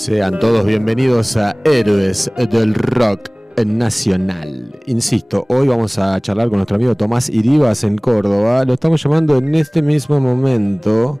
Sean todos bienvenidos a Héroes del Rock Nacional. Insisto, hoy vamos a charlar con nuestro amigo Tomás Iribas en Córdoba. Lo estamos llamando en este mismo momento.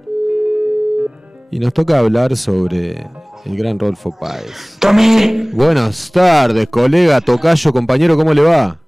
Y nos toca hablar sobre el gran Rolfo Páez. Tommy. Buenas tardes, colega, tocayo, compañero, ¿cómo le va?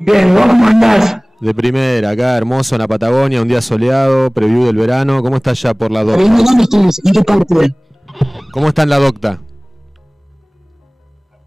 Bien, ¿vos cómo andás? De primera, acá hermoso en la Patagonia, un día soleado, preview del verano. ¿Cómo está ya por la docta? ¿Dónde estás? ¿En qué parte? ¿Cómo está en la docta?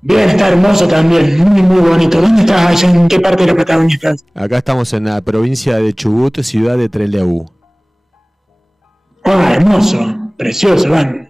Bien, está hermoso también, muy muy bonito. ¿Dónde estás? allá? ¿En qué parte de la Patagonia estás? Acá estamos en la provincia de Chubut, ciudad de Trelew. Ah, hermoso, precioso, van.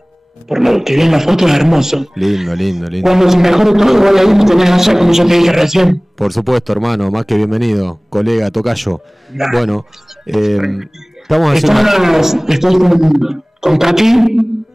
Por lo que vi en la foto es hermoso. Lindo, lindo, lindo. Cuando se mejore todo, voy a ir, tenés allá, como yo te dije recién. Por supuesto, hermano, más que bienvenido, colega, tocayo. Nah. Bueno, eh, estamos haciendo... ¿Estás, ¿Estás con, con Katy?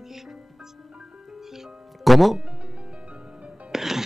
¿Cómo?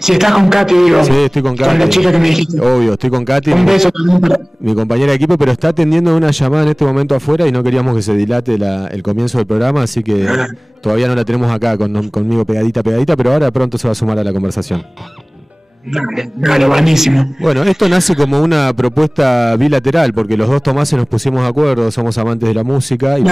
Si estás con Katy, digo. Sí, estoy con Katy. Con la chica que me dijiste. Obvio, estoy con Katy, Un mi, beso también para... mi compañera de equipo, pero está atendiendo una llamada en este momento afuera y no queríamos que se dilate la- el comienzo del programa, así que todavía no la tenemos acá con- conmigo pegadita, pegadita, pero ahora pronto se va a sumar a la conversación. Dale, dale, buenísimo. Bueno, esto nace como una propuesta bilateral, porque los dos Tomases nos pusimos de acuerdo, somos amantes de la música y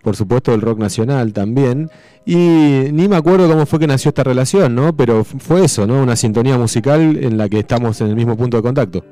por, supuesto del rock nacional también. Y ni me acuerdo cómo fue que nació esta relación, ¿no? Pero fue eso, ¿no? Una sintonía musical en la que estamos en el mismo punto de contacto.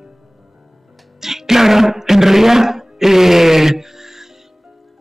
Claro, en realidad, eh,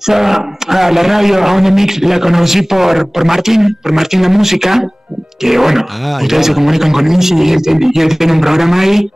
yo a la radio, a Onda Mix, la conocí por, por Martín, por Martín la Música, que bueno, Ah, ustedes se comunican con él y él, tiene- y él tiene un programa ahí.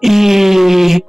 Y,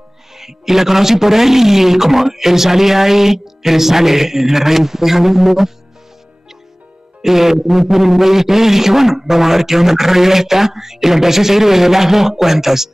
y la conocí por él y como él salía ahí, él sale en la radio. Eh, ustedes, dije, bueno, vamos a ver qué onda la radio esta, y lo empecé a seguir desde las dos cuentas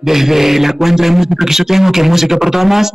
desde la cuenta de música que yo tengo, que es Música por Tomás,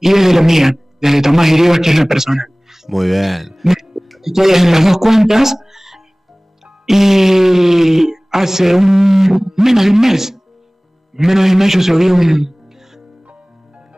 y desde la mía, desde Tomás Iribas, que es la persona. Muy bien. Estoy en las dos cuentas y hace un menos de un mes, menos de un mes yo subí un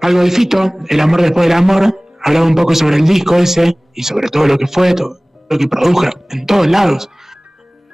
algo de Fito, El amor después del amor, hablaba un poco sobre el disco ese y sobre todo lo que fue, todo lo que produjo en todos lados,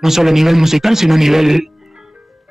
no solo a nivel musical, sino a nivel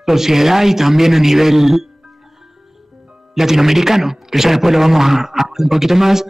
sociedad y también a nivel latinoamericano, que ya después lo vamos a, a un poquito más.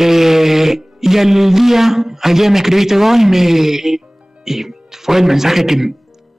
Eh, y al día, al día me escribiste vos y me y fue el mensaje que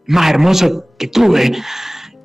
más hermoso que tuve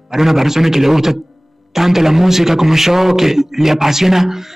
para una persona que le gusta tanto la música como yo, que le apasiona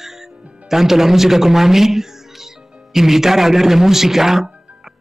tanto la música como a mí, invitar a hablar de música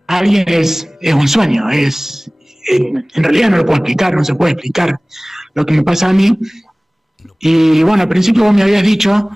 a alguien es, es un sueño, es en, en realidad no lo puedo explicar, no se puede explicar lo que me pasa a mí. Y bueno, al principio vos me habías dicho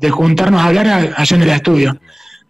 de juntarnos a hablar a- allá en el estudio.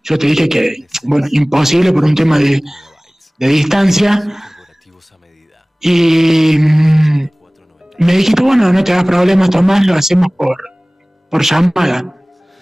Yo te dije que, bueno, imposible por un tema de, de distancia. Y mm, me dijiste, bueno, no te hagas problemas, Tomás, lo hacemos por, por llamada.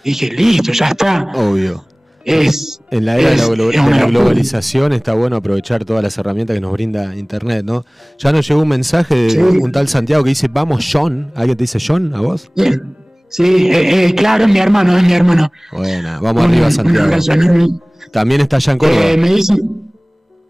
Dije, listo, ya está. Obvio. Es, En la era de la, Es- de globalización está bueno aprovechar todas las herramientas que nos brinda Internet, ¿no? Ya nos llegó un mensaje de Sí. un tal Santiago que dice, vamos John. ¿Alguien te dice John a vos? bien. Sí, eh, eh, claro, es mi hermano, es mi hermano. Buena, vamos Un- arriba Santiago. También está allá en Córdoba. Eh, me dicen,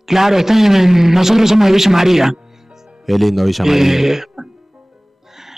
claro, están en- nosotros somos de Villa María. Qué lindo Villa María. Eh,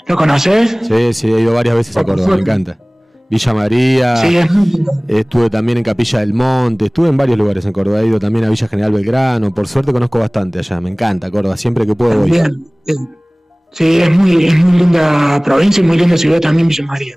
¿Lo conoces? Sí, sí, he ido varias veces a Córdoba, me encanta. Villa María, Sí, estuve también en Capilla del Monte, estuve en varios lugares en Córdoba, he ido también a Villa General Belgrano, por suerte conozco bastante allá, me encanta Córdoba, siempre que puedo voy. Eh, Sí, es muy, es muy linda provincia y muy linda ciudad también Villa María.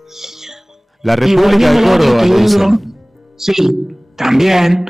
La República de Córdoba, digo. Sí, también,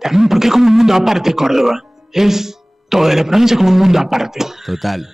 también, porque es como un mundo aparte Córdoba. Es todo, de la provincia es como un mundo aparte. Total.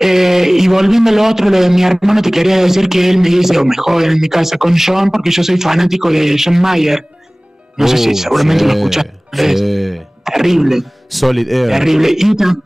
Eh, y volviendo a lo otro, lo de mi hermano, te quería decir que él me dice, o me joden en mi casa con John, porque yo soy fanático de John Mayer. No sé si Uh, seguramente lo escuchaste. Sí. terrible, Solid Air, terrible. Y tam-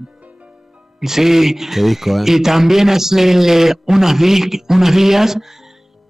sí, qué disco, ¿eh? y también hace unos, di- unos días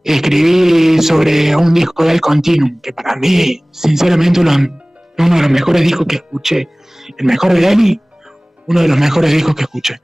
escribí sobre un disco del Continuum, que para mí, sinceramente, uno, uno de los mejores discos que escuché. El mejor de él y uno de los mejores discos que escuché.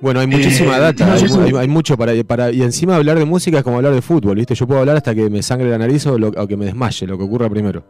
Bueno, hay muchísima Eh, data, no hay, mucho para, para. Y encima hablar de música es como hablar de fútbol, ¿viste? Yo puedo hablar hasta que me sangre la nariz o, lo- o que me desmaye, lo que ocurra primero.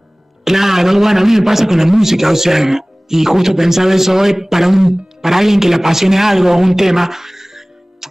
Claro, bueno, a mí me pasa con la música, o sea, y justo pensaba eso hoy, para, un, para alguien que le apasione algo, un tema,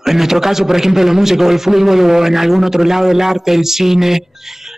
en nuestro caso, por ejemplo, la música o el fútbol o en algún otro lado el arte, el cine,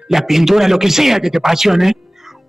la pintura, lo que sea que te apasione,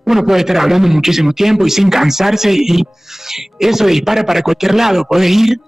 uno puede estar hablando muchísimo tiempo y sin cansarse y eso dispara para cualquier lado, puedes ir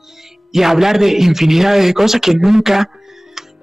y hablar de infinidades de cosas que nunca,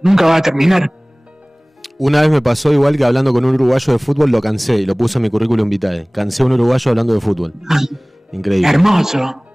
nunca va a terminar. Una vez me pasó igual que hablando con un uruguayo de fútbol lo cansé y lo puse en mi currículum vitae. Cansé a un uruguayo hablando de fútbol. Increíble. Hermoso.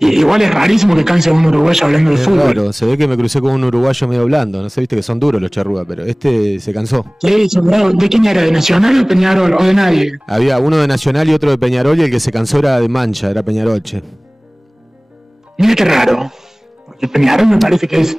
Igual es rarísimo que canse a un uruguayo hablando de fútbol. Claro, se ve que me crucé con un uruguayo medio blando. No sé, viste que son duros los charrúas, pero este se cansó. Sí. ¿De quién era? ¿De Nacional o Peñarol? ¿O de nadie? Había uno de Nacional y otro de Peñarol y el que se cansó era de Mancha, era Peñarol, che. Mira qué raro. Porque Peñarol me parece que es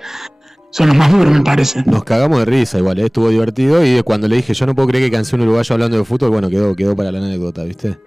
son los más duros, me parece. Nos cagamos de risa igual, ¿eh? estuvo divertido y cuando le dije, yo no puedo creer que cansé un uruguayo hablando de fútbol, bueno, quedó, quedó para la anécdota, ¿viste?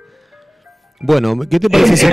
Bueno, ¿qué te, parece si,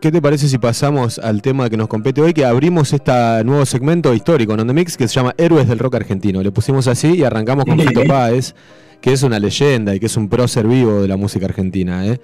¿qué te parece si pasamos al tema que nos compete hoy? Que abrimos este nuevo segmento histórico en On Mix que se llama Héroes del Rock Argentino. Le pusimos así y arrancamos con Fito Páez, que es una leyenda y que es un prócer vivo de la música argentina. ¿eh?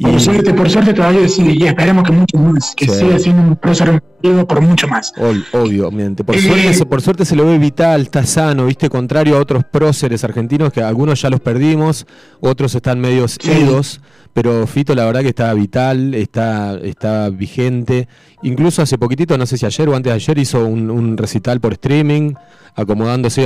Por suerte, por suerte todavía sí, y esperemos que mucho más, que siga siendo un prócer vivo por mucho más. obviamente. Por, suerte, eh, por suerte se lo ve vital, está sano, viste, contrario a otros próceres argentinos que algunos ya los perdimos, otros están medios idos, pero Fito la verdad que está vital, está, está vigente. Incluso hace poquitito, no sé si ayer o antes de ayer, hizo un, recital por streaming, acomodándose y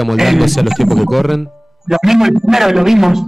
amoldándose a los tiempos que corren. Lo mismo, el primero lo vimos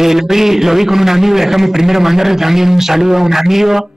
eh, lo, vi, con un amigo y dejamos primero mandarle también un saludo a un amigo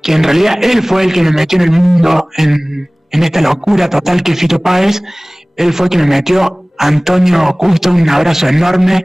que en realidad él fue el que me metió en el mundo, en, esta locura total que Fito Páez. Él fue el que me metió. Antonio Custo, un abrazo enorme.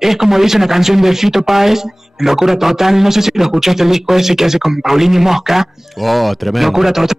Es como dice una canción de Fito Páez, Locura Total. No sé si lo escuchaste el disco ese que hace con Paulinho Mosca. Oh, tremendo. Locura Total.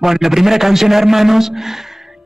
Bueno, la primera canción, hermanos,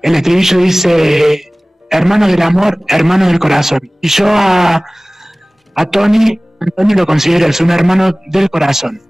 el estribillo dice hermano del amor, hermano del corazón. Y yo a, a Tony, Tony lo considero es un hermano del corazón.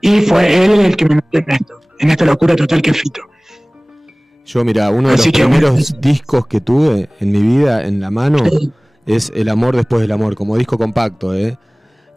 Y fue él el que me metió en esto, en esta locura total que Fito. Yo, mira, uno de los primeros discos que tuve en mi vida en la mano es El amor después del amor, como disco compacto, ¿eh?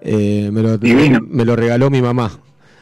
eh me, lo, me lo regaló mi mamá.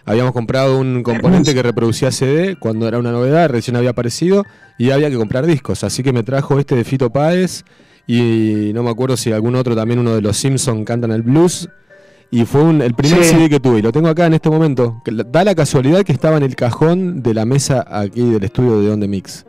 Habíamos comprado un componente que reproducía CD cuando era una novedad, recién había aparecido y había que comprar discos. Así que me trajo este de Fito Páez y no me acuerdo si algún otro también, uno de los Simpsons cantan el blues. Y fue el primer CD que tuve y lo tengo acá en este momento. Da la casualidad que estaba en el cajón de la mesa aquí del estudio de Donde Mix.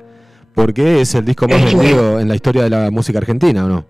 Porque es el disco más vendido en la historia de la música argentina, ¿o no?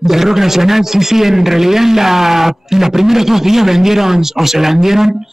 Del rock nacional, sí, sí, en realidad en, la, en los primeros dos días vendieron o se vendieron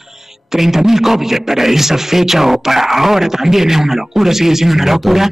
30.000 copias para esa fecha o para ahora también es una locura, sigue siendo una locura.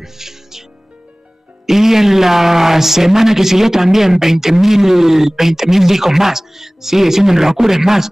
Y en la semana que siguió también 20.000 20 discos más, sigue siendo una locura, es más,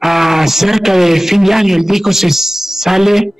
a cerca de fin de año el disco se sale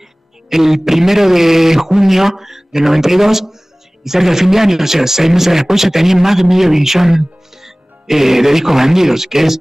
el primero de junio del 92 y cerca de fin de año, o sea, seis meses después ya tenían más de medio billón eh, de discos vendidos, que es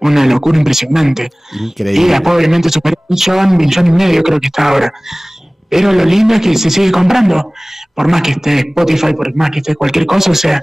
una locura impresionante. Increíble. Y después obviamente superó un millón, millón y medio creo que está ahora. Pero lo lindo es que se sigue comprando, por más que esté Spotify, por más que esté cualquier cosa, o sea,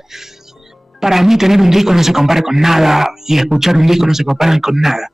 para mí tener un disco no se compara con nada y escuchar un disco no se compara con nada.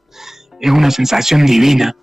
Es una sensación divina.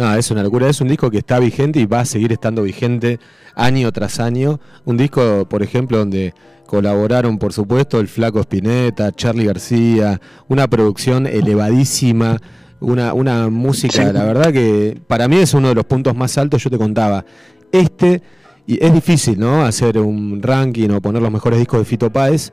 No, es una locura. Es un disco que está vigente y va a seguir estando vigente año tras año. Un disco, por ejemplo, donde colaboraron, por supuesto, el Flaco Spinetta, Charlie García, una producción elevadísima, una, una música, la verdad que para mí es uno de los puntos más altos, yo te contaba. Este, y es difícil, ¿no? Hacer un ranking o poner los mejores discos de Fito Páez,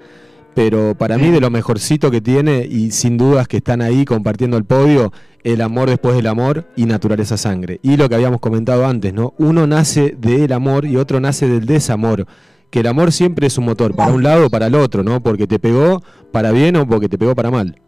pero para mí de lo mejorcito que tiene y sin dudas que están ahí compartiendo el podio, el amor después del amor y naturaleza sangre. Y lo que habíamos comentado antes, ¿no? Uno nace del amor y otro nace del desamor. Que el amor siempre es un motor, para un lado o para el otro, ¿no? Porque te pegó para bien o porque te pegó para mal.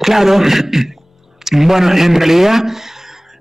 Claro. Bueno, en realidad,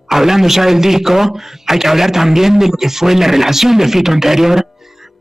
hablando ya del disco, hay que hablar también de lo que fue la relación de Fito anterior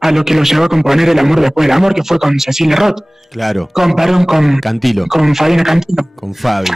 a lo que lo llevó a componer El amor después del amor, que fue con Cecilia Roth. Claro. Con, perdón, con... Cantilo. Con Fabiana Cantilo. Con Fabi.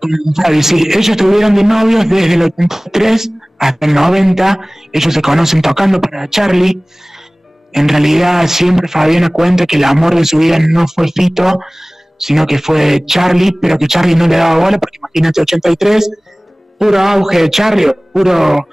Con Fabi, sí. Ellos estuvieron de novios desde el 83 hasta el 90. Ellos se conocen tocando para Charlie. en realidad siempre Fabiana cuenta que el amor de su vida no fue Fito, sino que fue Charlie, pero que Charlie no le daba bola, porque imagínate 83, puro auge de Charlie, o puro,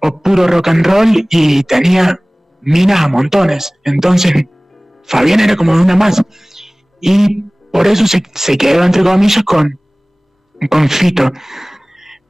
o puro rock and roll, y tenía minas a montones. Entonces, Fabiana era como una más. Y por eso se, se quedó, entre comillas, con, con Fito.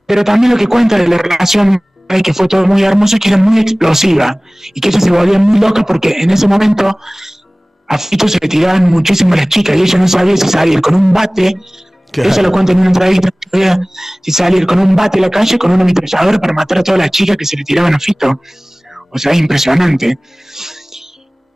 Pero también lo que cuenta de la relación que fue todo muy hermoso, que era muy explosiva y que ella se volvía muy loca porque en ese momento a Fito se le tiraban muchísimo las chicas y ella no sabía si salir con un bate, ella lo cuenta en una entrevista, si salir con un bate a la calle con una ametralladora para matar a todas las chicas que se le tiraban a Fito. O sea, es impresionante.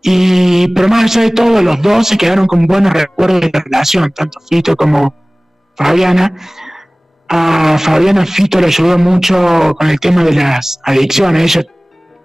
Y, pero más allá de todo, los dos se quedaron con buenos recuerdos de la relación, tanto Fito como Fabiana. A Fabiana Fito le ayudó mucho con el tema de las adicciones. Ella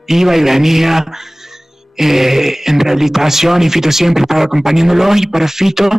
iba y venía eh, en rehabilitación y Fito siempre estaba acompañándolo. Y para Fito,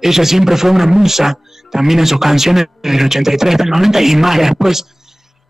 ella siempre fue una musa, también en sus canciones del 83 del 90 y más después,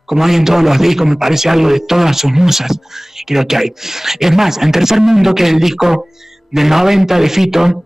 como hay en todos los discos, me parece algo de todas sus musas. Creo que hay. Es más, en Tercer Mundo, que es el disco del 90 de Fito,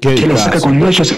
que lo saca cuando ellos se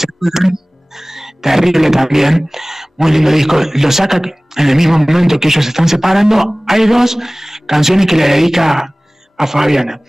terrible también, muy lindo disco, lo saca en el mismo momento que ellos se están separando. Hay dos canciones que le dedica a Fabiana.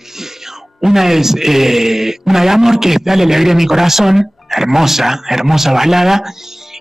Una es eh, una de amor, que es Dale alegría a mi corazón, hermosa, hermosa balada,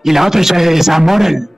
y la otra ya es de desamor al,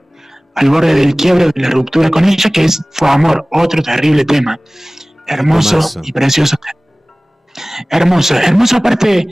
al borde del quiebre, de la ruptura con ella, que es Fue Amor, otro terrible tema. Hermoso y precioso. Hermoso, hermoso aparte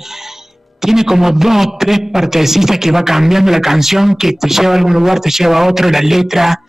tiene como dos, tres partecitas que va cambiando la canción, que te lleva a algún lugar, te lleva a otro, la letra.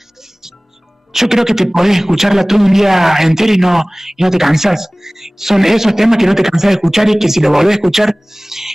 Yo creo que te podés escucharla todo un día entero y no, y no te cansás. Son esos temas que no te cansás de escuchar y que si lo volvés a escuchar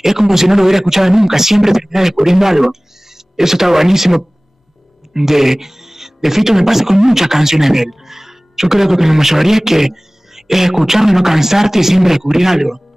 es como si no lo hubiera escuchado nunca, siempre terminás descubriendo algo. Eso está buenísimo. De, de Fito me pasa con muchas canciones de él. Yo creo que la mayoría es que es escucharlo, no cansarte y siempre descubrir algo.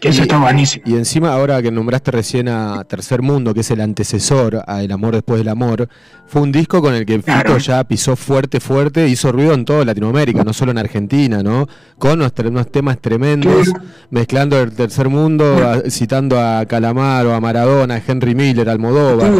Que eso está buenísimo. Y encima, ahora que nombraste recién a Tercer Mundo, que es el antecesor a El Amor Después del Amor, fue un disco con el que Fito ya pisó fuerte, fuerte, hizo ruido en toda Latinoamérica, no solo en Argentina, ¿no? Con unos, temas tremendos, mezclando el Tercer Mundo, citando a Calamaro, a Maradona, a Henry Miller, Almodóvar,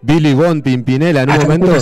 Billy Bond, Pimpinela, en un momento.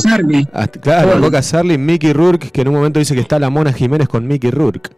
claro, Boca Sarli, Mickey Rourke, que en un momento dice que está la Mona Jiménez con Mickey Rourke.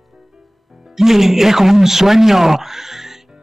es como un sueño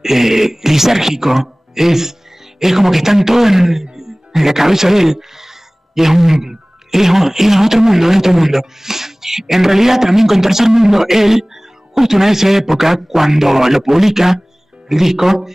eh, lisérgico. Es, es como que están todos en, la cabeza de él. Y es un, es, otro mundo, es otro mundo. En realidad también con Tercer Mundo, él, justo en esa época, cuando lo publica el disco,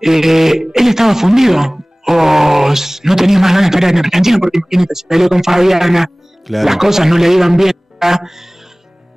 eh, él estaba fundido o no tenía más ganas de estar en Argentina porque imagínate, se peleó con Fabiana, las cosas no le iban bien.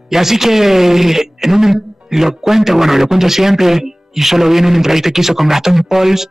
Y así que en un, lo cuento, bueno, lo cuento siempre, y yo lo vi en una entrevista que hizo con Gastón Pauls,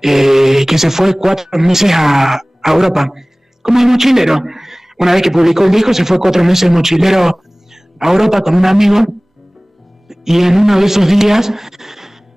eh, que se fue cuatro meses a, Europa, como el mochilero. Una vez que publicó el disco, se fue cuatro meses de mochilero a Europa con un amigo, y en uno de esos días,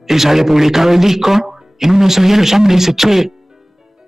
él ya había publicado el disco, en uno de esos días lo llama y dice, che,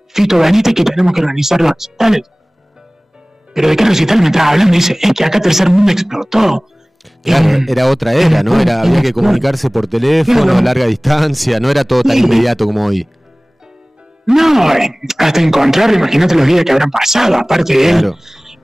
Fito, venite que tenemos que organizar los recitales. Pero ¿de qué recital me estaba hablando? dice, es que acá Tercer Mundo explotó Claro, era otra era, ¿no? Era, había que comunicarse por teléfono, a larga distancia, no era todo tan inmediato como hoy. No, eh, hasta encontrarlo, imagínate los días que habrán pasado, aparte de él,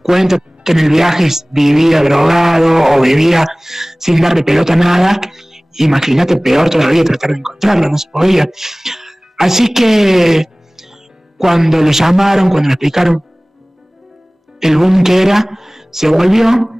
cuenta que en el viaje vivía drogado o vivía sin darle pelota a nada, imagínate peor todavía tratar de encontrarlo, no se podía. Así que cuando lo llamaron, cuando le explicaron el boom que era, se volvió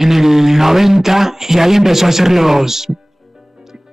en el 90 y ahí empezó a hacer los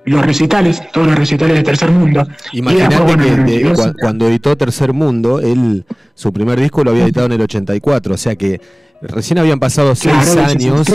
los recitales, todos los recitales de Tercer Mundo. Imagínate que cuando editó Tercer Mundo, él su primer disco lo había editado en el 84, o sea que recién habían pasado seis años,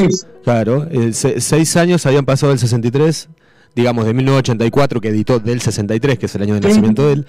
claro, seis años habían pasado del 63, digamos de 1984 que editó del 63, que es el año de nacimiento de él,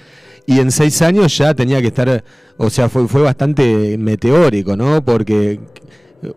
y en seis años ya tenía que estar, o sea, fue, fue bastante meteórico, ¿no? Porque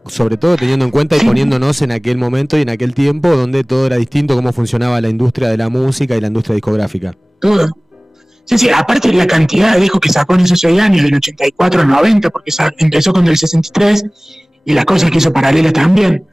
sobre todo teniendo en cuenta y poniéndonos en aquel momento y en aquel tiempo donde todo era distinto, cómo funcionaba la industria de la música y la industria discográfica. Todo. Sí, sí, aparte de la cantidad de discos que sacó en esos seis años, del 84 al 90, porque empezó con el 63 y las cosas que hizo paralelas también.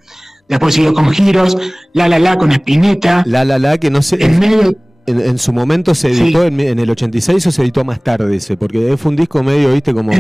Después siguió con Giros, La La La con Espineta. La La La que no sé. En medio. En, su momento se editó en, el 86 o se editó más tarde ese, porque fue un disco medio, viste, como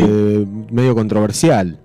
medio controversial.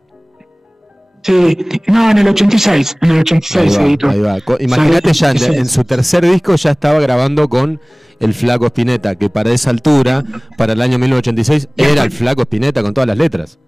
Sí, no, en el 86, en el 86 se editó. Ahí va. Imagínate ya, en, su tercer disco ya estaba grabando con el Flaco Spinetta, que para esa altura, para el año 1986, era el Flaco Spinetta con todas las letras.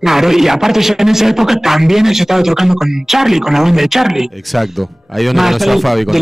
Claro, y aparte ya en esa época también ella estaba tocando con Charlie, con la banda de Charlie. Exacto, ahí donde conoció a Fabi con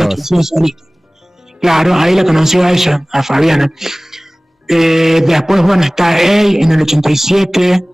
Claro, ahí la conoció a ella, a Fabiana. Eh, después, bueno, está A en el 87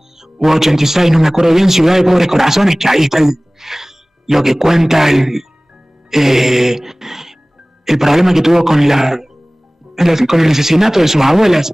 u 86, no me acuerdo bien, Ciudad de Pobres Corazones, que ahí está lo que cuenta el, eh, el problema que tuvo con, la, con el asesinato de sus abuelas.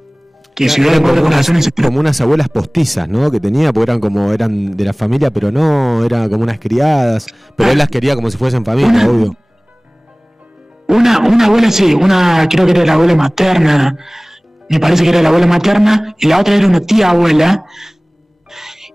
Que Ciudad de Pobres Corazones como unas abuelas postizas, ¿no? Que tenía, porque eran como, eran de la familia, pero no, eran como unas criadas, pero ah. él las quería como si fuesen familia, obvio. Una, una abuela sí, una creo que era la abuela materna, me parece que era la abuela materna, y la otra era una tía abuela.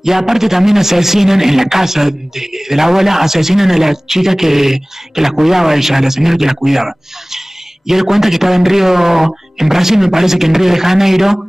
Y aparte también asesinan en la casa de, la abuela, asesinan a la chica que, que las cuidaba ella, a la señora que las cuidaba. Y él cuenta que estaba en Río, en Brasil, me parece que en Río de Janeiro,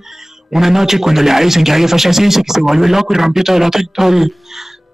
una noche cuando le dicen que había fallecido, dice que se volvió loco y rompió todo el hotel, todo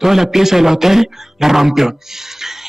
toda la pieza del hotel la rompió.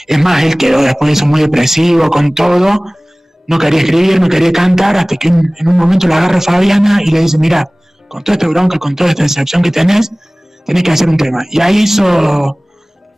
Es más, él quedó después de eso muy depresivo con todo, no quería escribir, no quería cantar, hasta que en, un momento lo agarra Fabiana y le dice, mira, con toda esta bronca, con toda esta decepción que tenés, tenés que hacer un tema. Y ahí hizo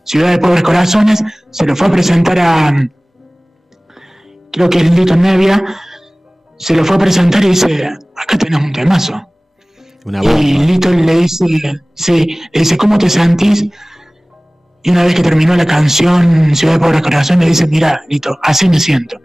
Ciudad de Pobres Corazones, se lo fue a presentar a, creo que es Lito Nevia, se lo fue a presentar y dice, acá tenés un temazo. y Lito le dice, sí, le dice, ¿cómo te sentís? Y una vez que terminó la canción Ciudad de Pobres Corazones, le dice, mira, Lito, así me siento.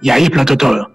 Y ahí explotó todo.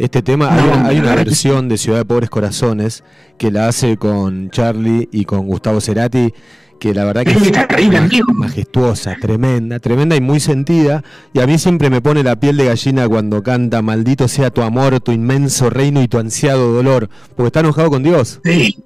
Este tema, hay, una, versión de Ciudad de Pobres Corazones que la hace con Charlie y con Gustavo Cerati, que la verdad que es, majestuosa, tremenda, tremenda y muy sentida. Y a mí siempre me pone la piel de gallina cuando canta Maldito sea tu amor, tu inmenso reino y tu ansiado dolor, porque está enojado con Dios. Sí,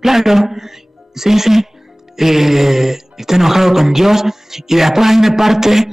claro, sí, sí. Eh, está enojado con Dios y después hay una parte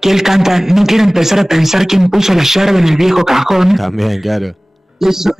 que él canta, no quiero empezar a pensar quién puso la llave en el viejo cajón. También, claro. Eso,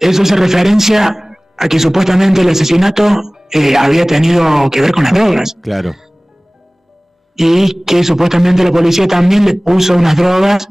eso hace referencia a que supuestamente el asesinato eh, había tenido que ver con las drogas. Claro. Y que supuestamente la policía también le puso unas drogas,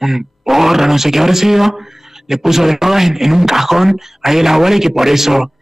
un porro, no sé qué habrá sido, le puso drogas en, en un cajón ahí a la abuela y que por eso,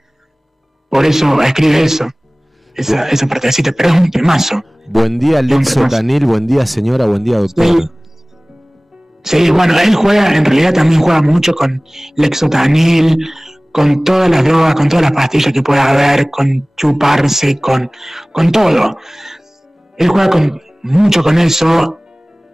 por eso escribe eso esa, esa partecita, pero es un temazo. Buen día, Lexo Tanil, buen día, señora, buen día, doctor. Sí. bueno, él juega, en realidad también juega mucho con Lexotanil, con todas las drogas, con todas las pastillas que pueda haber, con chuparse, con, con todo. Él juega con, mucho con eso,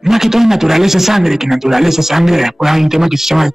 más que todo en naturaleza sangre, que naturaleza sangre, después hay un tema que se llama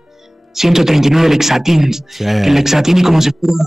139 lexatín, el lexatín es como si fuera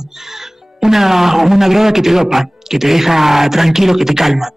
una, una droga que te dopa, que te deja tranquilo, que te calma.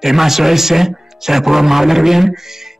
Temazo ese, o sea, podemos hablar bien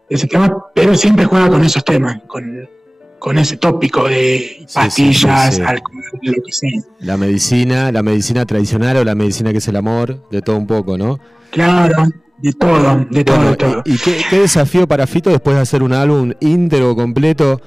de ese tema, pero siempre juega con esos temas, con, ese tópico de pastillas, alcohol, lo que sea. La medicina, la medicina tradicional o la medicina que es el amor, de todo un poco, ¿no? Claro, de todo, de todo, de todo. ¿Y qué, qué desafío para Fito después de hacer un álbum íntegro, completo?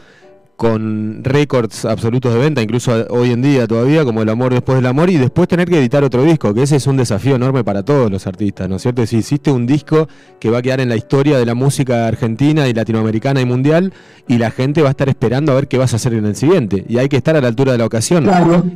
Con récords absolutos de venta, incluso hoy en día todavía, como El amor después del amor, y después tener que editar otro disco, que ese es un desafío enorme para todos los artistas, ¿no es cierto? Si hiciste un disco que va a quedar en la historia de la música argentina y latinoamericana y mundial, y la gente va a estar esperando a ver qué vas a hacer en el siguiente, y hay que estar a la altura de la ocasión.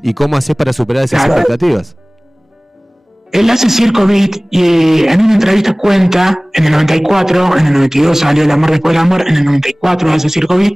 ¿Y cómo haces para superar esas expectativas? Él hace Circo Beat y en una entrevista cuenta, en el 94, en el 92 salió El amor después del amor, en el 94 hace Circo Beat,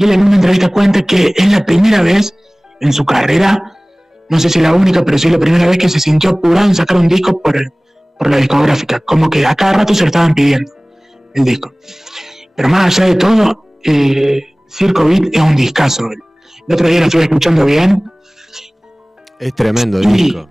y él en una entrevista cuenta que es la primera vez en su carrera, no sé si la única, pero sí la primera vez que se sintió apurado en sacar un disco por, por la discográfica, como que a cada rato se lo estaban pidiendo el disco. Pero más allá de todo, eh, Circo Beat es un discazo. El otro día lo estuve escuchando bien. Es tremendo el disco.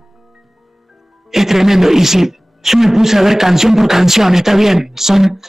Es tremendo. Y si yo me puse a ver canción por canción, está bien, son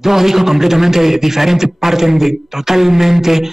dos discos completamente diferentes, parten de totalmente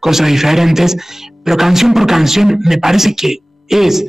cosas diferentes, pero canción por canción me parece que es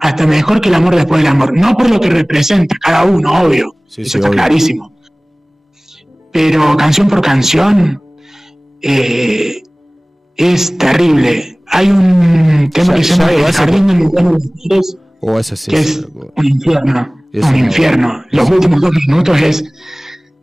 hasta mejor que el amor después del amor, no por lo que representa cada uno, obvio, Eso está clarísimo. Pero canción por canción eh, es terrible. Hay un tema que se llama El Jardín de oh, que es un infierno. un infierno. Los últimos dos minutos es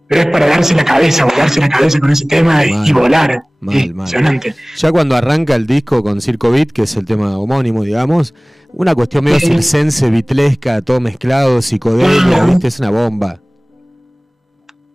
pero es para darse la cabeza, volarse la cabeza con ese tema y volar. Impresionante. Ya cuando arranca el disco con Circo Beat, que es el tema homónimo, digamos, una cuestión medio circense, bitlesca, todo mezclado, psicodelia, ¿viste? Es una bomba.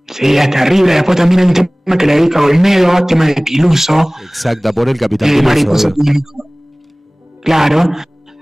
Sí, es terrible. Después también hay un tema que le dedica a Olmedo, tema de Piluso. Exacta, por el Capitán eh, Piluso. Claro.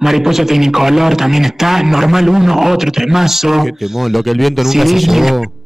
Mariposa Tecnicolor también está. Normal uno, otro temazo. Qué temón, lo que el viento nunca se llevó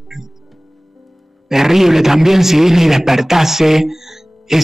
terrible también si Disney despertase.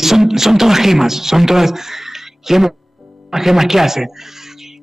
son, son todas gemas, son todas gemas, gemas que hace.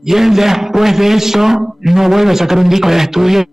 Y él después de eso no vuelve a sacar un disco de estudio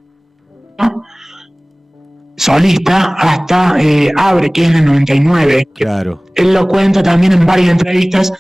solista hasta eh, Abre, que es en el 99. Claro. Él lo cuenta también en varias entrevistas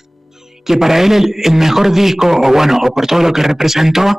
que para él el, el, mejor disco, o bueno, o por todo lo que representó,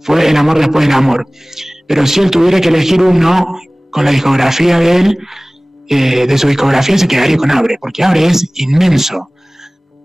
fue El amor después del amor. Pero si él tuviera que elegir uno, con la discografía de él, eh, de su discografía, se quedaría con Abre, porque Abre es inmenso,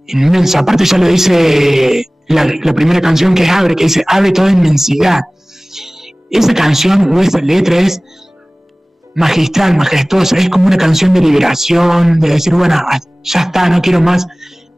inmenso. Aparte ya lo dice la, primera canción que es Abre, que dice Abre toda inmensidad. Esa canción o esa letra es magistral, majestuosa, es como una canción de liberación, de decir, bueno, ah, ya está, no quiero más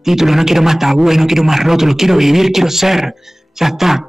títulos, no quiero más tabúes, no quiero más rótulos, quiero vivir, quiero ser, ya está.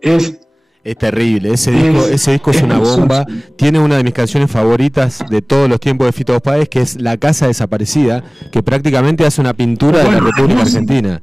Es es terrible, ese disco, ese disco es, una bomba. Tiene una de mis canciones favoritas de todos los tiempos de Fito Páez, que es La Casa Desaparecida, que prácticamente hace una pintura de la República Argentina.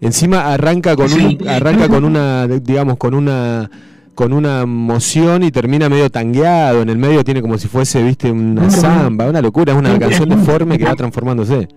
Encima arranca con un, arranca con una, digamos, con una con una moción y termina medio tangueado, en el medio. Tiene como si fuese, viste, una samba, una locura, es una canción deforme que va transformándose.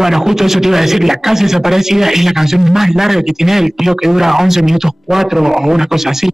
Bueno, justo eso te iba a decir, La Casa Desaparecida es la canción más larga que tiene él, creo que dura 11 minutos 4 o una cosa así.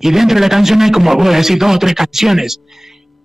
Y dentro de la canción hay como, voy a decir, dos o tres canciones.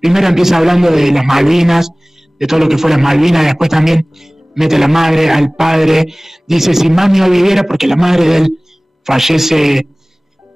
Primero empieza hablando de las Malvinas, de todo lo que fue las Malvinas, después también mete a la madre, al padre, dice, si mami hoy viviera, porque la madre de él fallece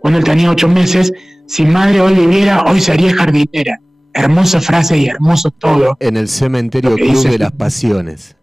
cuando él tenía ocho meses, si madre hoy viviera, hoy sería jardinera. Hermosa frase y hermoso todo. En el cementerio Club de las Pasiones.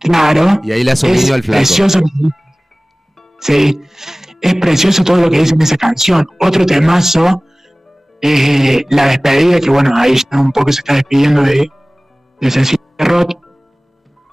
Claro. Y ahí le hace al flaco. Precioso. Sí, es precioso todo lo que dice en esa canción. Otro temazo, eh, la despedida, que bueno, ahí ya un poco se está despidiendo de, de Cecilia Roth.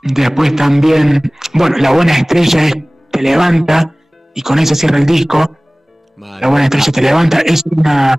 Después también, bueno, La Buena Estrella es Te Levanta, y con eso cierra el disco. La Buena Estrella Te Levanta. Es una,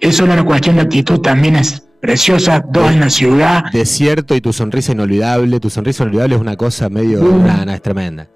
es una cuestión de actitud, también es preciosa, dos en la ciudad. Desierto y tu sonrisa inolvidable. Tu sonrisa inolvidable es una cosa medio. Nada, es tremenda.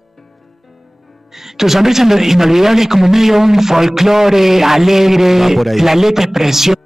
Tu sonrisa inolvidable es como medio un folclore alegre. La letra es preciosa.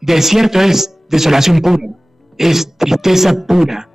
Desierto es desolación pura. Es tristeza pura.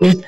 Es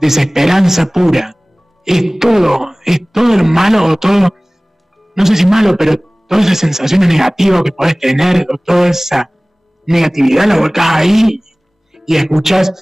desesperanza pura. Es todo. Es todo lo malo todo. No sé si malo, pero todas esas sensaciones negativas que puedes tener, o toda esa negatividad la volcás ahí y escuchas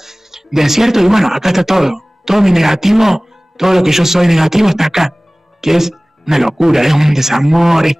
desierto y bueno, acá está todo. Todo mi negativo, todo lo que yo soy negativo está acá, que es una locura, es un desamor, es,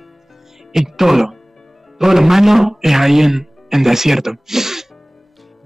todo. Todo lo malo es ahí en, en desierto.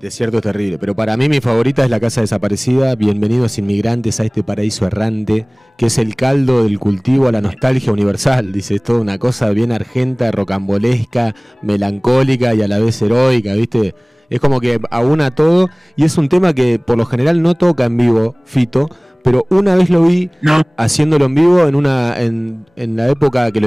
Desierto es terrible, pero para mí mi favorita es la casa desaparecida. Bienvenidos inmigrantes a este paraíso errante, que es el caldo del cultivo a la nostalgia universal. Dice, es toda una cosa bien argenta, rocambolesca, melancólica y a la vez heroica, ¿viste? Es como que aúna todo y es un tema que por lo general no toca en vivo Fito, pero una vez lo vi haciéndolo en vivo en una en, la época que lo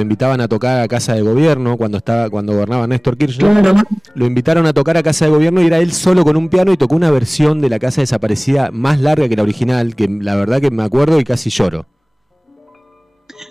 invitaban a tocar a casa de gobierno cuando estaba cuando gobernaba Néstor Kirchner lo invitaron a tocar a casa de gobierno y era él solo con un piano y tocó una versión de la casa desaparecida más larga que la original que la verdad que me acuerdo y casi lloro.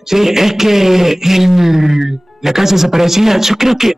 Sí es que en la casa desaparecida yo creo que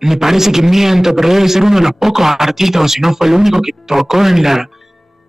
me parece que miento pero debe ser uno de los pocos artistas o si no fue el único que tocó en la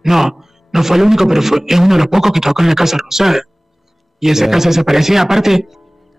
no no fue el único, pero fue, es uno de los pocos que tocó en la Casa Rosada. Y esa casa desaparecía. Aparte,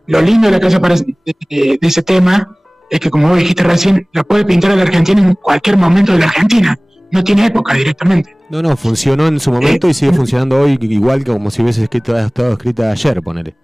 lo lindo de la casa de, ese tema es que, como vos dijiste recién, la puede pintar a la Argentina en cualquier momento de la Argentina. No tiene época directamente. No, no, funcionó en su momento y sigue funcionando hoy igual que como si hubiese escrito, estado escrita ayer, ponele.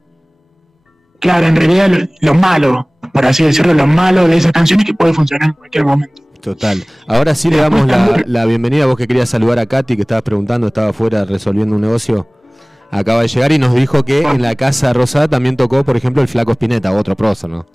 claro, en realidad lo, lo malo, por así decirlo, lo malo de esas canciones que puede funcionar en cualquier momento. Total. Ahora sí le damos la, la bienvenida. Vos que querías saludar a Katy, que estabas preguntando, estaba afuera resolviendo un negocio. Acaba de llegar y nos dijo que en la Casa Rosada también tocó, por ejemplo, el Flaco Spinetta, otro prócer, ¿no?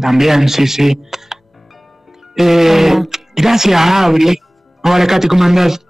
También, sí, sí. Eh, gracias, Abri. Hola, Katy, ¿cómo andás?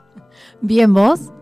Bien, ¿vos?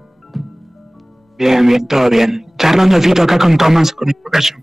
Bien, bien, todo bien. Charlando de Fito acá con Thomas, con Invocation.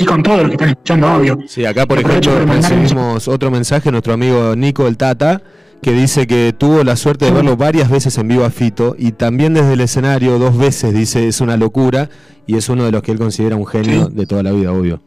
Y con todos los que están escuchando, obvio. Sí, acá por Aprovecho ejemplo un- recibimos otro mensaje, nuestro amigo Nico el Tata, que dice que tuvo la suerte de verlo varias veces en vivo a Fito y también desde el escenario dos veces, dice, es una locura y es uno de los que él considera un genio Sí. de toda la vida, obvio.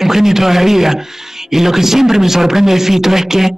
un genio toda la vida. Y lo que siempre me sorprende de Fito es que,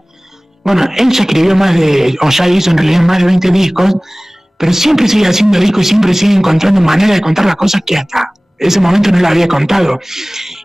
bueno, él ya escribió más de, o ya hizo en realidad más de 20 discos, pero siempre sigue haciendo discos y siempre sigue encontrando maneras de contar las cosas que hasta ese momento no lo había contado.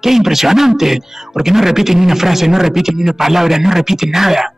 Que es impresionante, porque no repite ni una frase, no repite ni una palabra, no repite nada.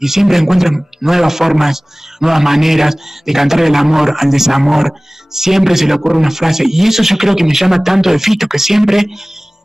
Y siempre encuentran nuevas formas, nuevas maneras de cantar el amor, al desamor. Siempre se le ocurre una frase. Y eso yo creo que me llama tanto de Fito, que siempre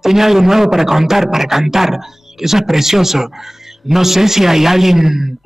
tiene algo nuevo para contar, para cantar. Eso es precioso. No sé si hay alguien,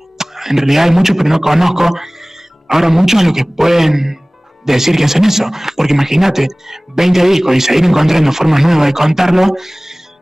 en realidad hay muchos, pero no conozco. Ahora muchos de los que pueden decir que hacen eso. Porque imagínate, 20 discos y seguir encontrando formas nuevas de contarlo,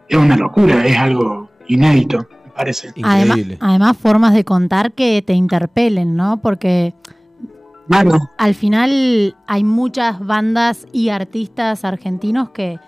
es una locura, es algo inédito, me parece. Además, Increíble. además, formas de contar que te interpelen, ¿no? Porque Claro, al final hay muchas bandas y artistas argentinos que,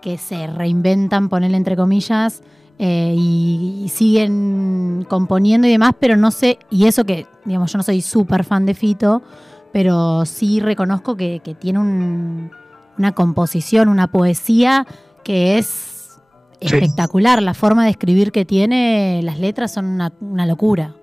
que se reinventan, ponerle entre comillas, eh, y, y siguen componiendo y demás, pero no sé, y eso que, digamos, yo no soy súper fan de Fito, pero sí reconozco que, que tiene un- una composición, una poesía que es Sí. espectacular. La forma de escribir que tiene, las letras son una, una locura.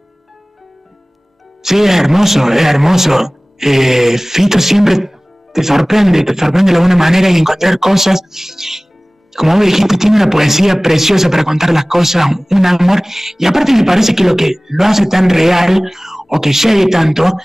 Sí, es hermoso, es hermoso. Eh, Fito siempre te sorprende, te sorprende de alguna manera y encontrar cosas. Como vos dijiste, tiene una poesía preciosa para contar las cosas, un amor. Y aparte me parece que lo que lo hace tan real o que llegue tanto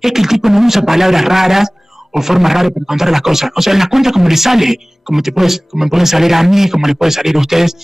es que el tipo no usa palabras raras o formas raras para contar las cosas. O sea, las cuenta como le sale, como te puedes, como me puede salir a mí, como le puede salir a ustedes.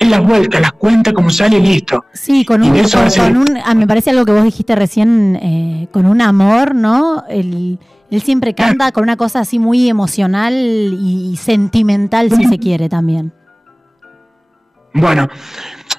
Él las vuelca, las cuenta como sale y listo. Sí, con un, con- hace- con un- ah, me parece algo que vos dijiste recién, eh, con un amor, ¿no? El- él siempre canta con una cosa así muy emocional y, sentimental, si se quiere también. Bueno,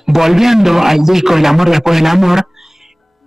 volviendo al disco El amor después del amor,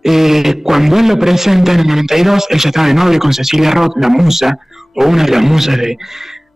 eh, cuando él lo presenta en el 92, él ya estaba de novio con Cecilia Roth, la musa, o una de las musas de,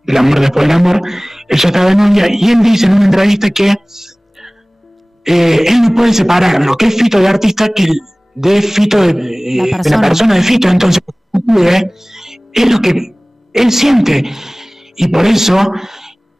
del amor después del amor, él ya estaba de novia, y él dice en una entrevista que eh, él no puede separar lo que es Fito de artista que de Fito de, La de la persona de Fito, entonces es lo que él siente, y por eso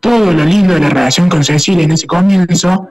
todo lo lindo de la relación con Cecilia en ese comienzo,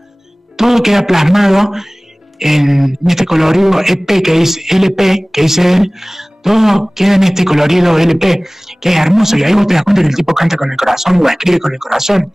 todo queda plasmado en este colorido EP que dice LP, que dice él, todo queda en este colorido LP, que es hermoso, y ahí vos te das cuenta que el tipo canta con el corazón o escribe con el corazón,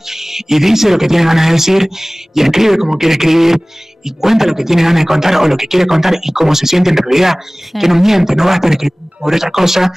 y dice lo que tiene ganas de decir, y escribe como quiere escribir, y cuenta lo que tiene ganas de contar o lo que quiere contar y cómo se siente en realidad, Sí. que no miente, no va a estar escribiendo sobre otra cosa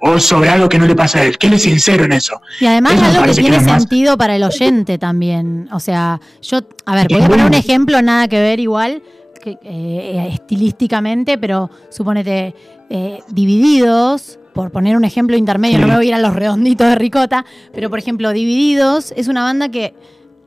o sobre algo que no le pasa a él, que él es sincero en eso. Y además Eso algo que tiene más- sentido para el oyente también. O sea, yo, a ver, voy a poner un ejemplo, nada que ver igual, que, eh, estilísticamente, pero suponete, eh, divididos, por poner un ejemplo intermedio, no me voy a ir a los redonditos de ricota, pero por ejemplo, Divididos es una banda que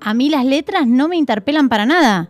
a mí las letras no me interpelan para nada.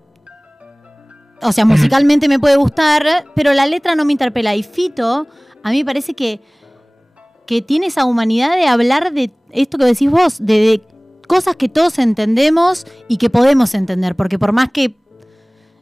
O sea, musicalmente me puede gustar, pero la letra no me interpela. Y Fito, a mí me parece que que tiene esa humanidad de hablar de esto que decís vos, de, de cosas que todos entendemos y que podemos entender, porque por más que,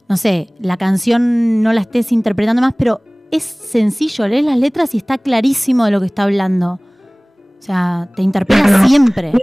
no sé, la canción no la estés interpretando más, pero es sencillo, lees las letras y está clarísimo de lo que está hablando. O sea, te interpela siempre.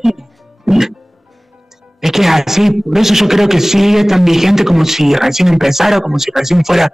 Es que es así, por eso yo creo que sigue tan vigente como si recién empezara, como si recién fuera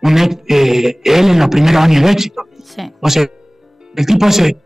un eh, él en los primeros años de éxito. Sí. O sea, el tipo hace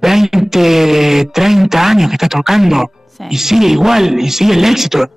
20, 30 años que está tocando y sigue igual, y sigue el éxito.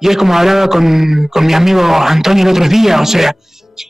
Y es como hablaba con, con mi amigo Antonio el otro día, o sea,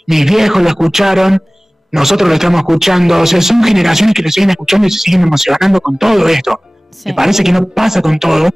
mis viejos lo escucharon, nosotros lo estamos escuchando, o sea, son generaciones que lo siguen escuchando y se siguen emocionando con todo esto. Sí. Me parece que no pasa con todo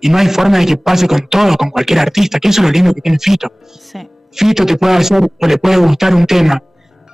y no hay forma de que pase con todo, con cualquier artista, que eso es lo lindo que tiene Fito. Sí. Fito te puede hacer o le puede gustar un tema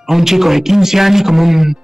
a un chico de 15 años como un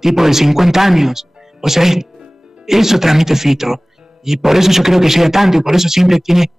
tipo de 50 años. O sea, es- eso transmite Fito. Y por eso yo creo que llega tanto y por eso siempre tiene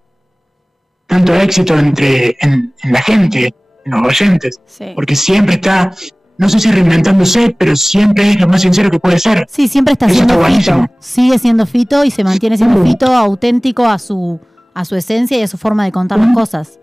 tanto éxito entre, en, en la gente, en los oyentes. Sí. Porque siempre está, no sé si reinventándose, pero siempre es lo más sincero que puede ser. Sí, siempre está Eso siendo está Fito. buenísimo. Sigue siendo Fito y se mantiene siendo. Fito auténtico a su, a su esencia y a su forma de contar las cosas.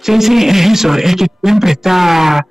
Sí, sí, es eso, es que siempre está,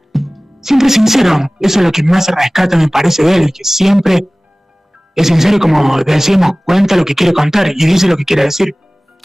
siempre sincero. Eso es lo que más rescata, me parece, de él, que siempre es sincero, y como decimos, cuenta lo que quiere contar y dice lo que quiere decir.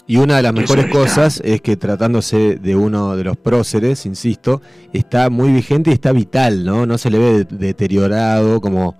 Y una de las mejores cosas es que tratándose de uno de los próceres, insisto, está muy vigente y está vital, ¿no? No se le ve de- deteriorado como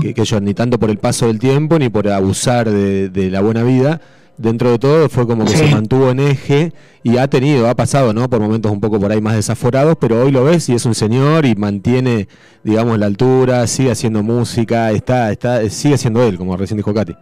que, que yo, ni tanto por el paso del tiempo ni por abusar de, de la buena vida. Dentro de todo fue como que Sí. se mantuvo en eje y ha tenido, ha pasado, ¿no? Por momentos un poco por ahí más desaforados, pero hoy lo ves y es un señor y mantiene, digamos, la altura, sigue haciendo música, está, está, sigue siendo él, como recién dijo Katy.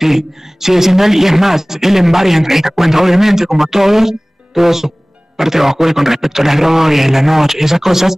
Sí, sigue siendo él, y es más, él en varias entrevistas cuenta, obviamente, como todos, toda su parte oscura con respecto a las drogas, y la noche y esas cosas,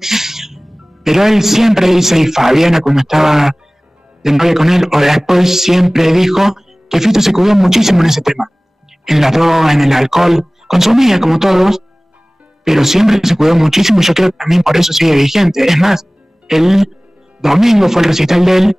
pero él siempre dice, y Fabiana cuando estaba de novia con él, o después siempre dijo que Fito se cuidó muchísimo en ese tema, en la droga, en el alcohol, consumía como todos, pero siempre se cuidó muchísimo y yo creo que también por eso sigue vigente. Es más, el domingo fue el recital de él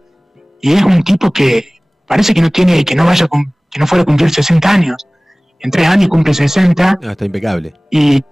y es un tipo que parece que no tiene, que no vaya que no fuera a cumplir 60 años. En tres años cumple 60 Ah, está impecable. y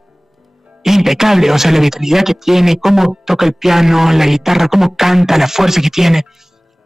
es impecable, o sea, la vitalidad que tiene, cómo toca el piano, la guitarra, cómo canta, la fuerza que tiene.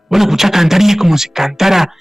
Vos lo escuchás cantar y es como si cantara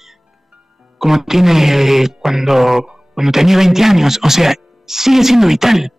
como tiene cuando, cuando tenía 20 años. O sea, sigue siendo vital,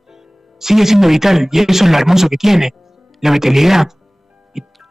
sigue siendo vital y eso es lo hermoso que tiene, la vitalidad.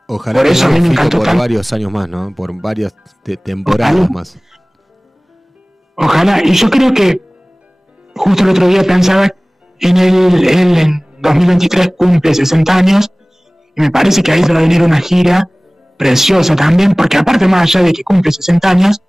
Ojalá Por eso a mí me encantó por tanto. varios años más, ¿no? Por varias te- temporadas Ojalá. más. Ojalá, y yo creo que justo el otro día pensaba en él, él en 2023 cumple 60 años y me parece que ahí se va a venir una gira preciosa también, porque aparte más allá de que cumple 60 años,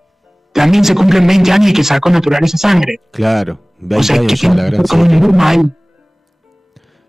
también se cumplen 20 años y que sacó Naturaleza Sangre. Claro, 20 O sea, que años ya, tiene la que gran un boom ahí.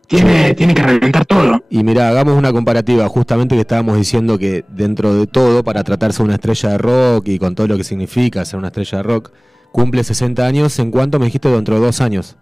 Tiene, tiene que reventar todo. Y mira, hagamos una comparativa, justamente que estábamos diciendo que dentro de todo, para tratarse de una estrella de rock y con todo lo que significa ser una estrella de rock, cumple 60 años, ¿en cuánto me dijiste dentro de dos años?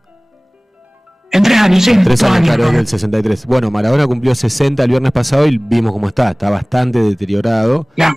En tres años, sí, en Tres años, años. claro, del 63. Bueno, Maradona cumplió 60 el viernes pasado y vimos cómo está, está bastante deteriorado. Claro,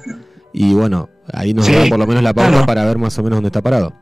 Y bueno, ahí nos Sí, da por lo menos la pauta claro. para ver más o menos dónde está parado.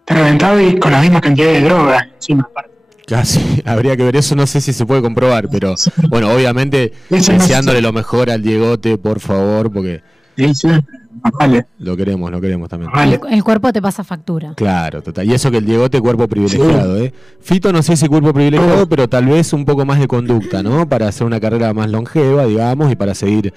está reventado y con la misma cantidad de droga encima. aparte. Casi, habría que ver eso, no sé si se puede comprobar, pero bueno, obviamente deseándole lo mejor al Diegote, por favor, porque Sí, sí, más vale, lo queremos, lo queremos también. vale. El, el cuerpo te pasa factura. Claro, total. Y eso que el Diegote cuerpo privilegiado, ¿eh? Fito no sé si cuerpo privilegiado, Todo. pero tal vez un poco más de conducta, ¿no? Para hacer una carrera más longeva, digamos, y para seguir...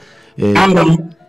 eh,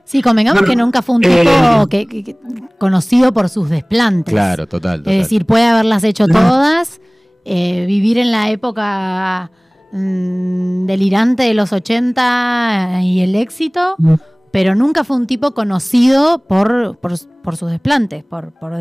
Sí, convengamos que nunca fue un eh, tipo que, que- que- conocido por sus desplantes. claro, total, total. Es decir, puede haberlas hecho No. todas, eh, vivir en la época mm, delirante de los 80 y el éxito, Mm. pero nunca fue un tipo conocido por, por, por sus desplantes, por, por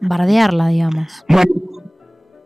bardearla, digamos. Bueno,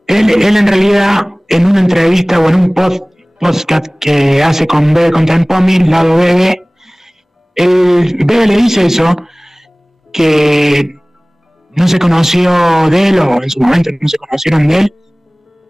él, él en realidad en una entrevista o en un pod- podcast que hace con Bebe con Tempomi, lado Bebe, el Bebe le dice eso, que no se conoció de él, o en su momento no se conocieron de él,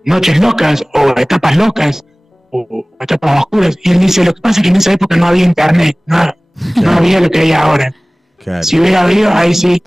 noches locas o etapas locas o etapas oscuras. Y él dice, lo que pasa es que en esa época no había internet, no, no había lo que hay ahora. Claro. Si hubiera habido, ahí sí,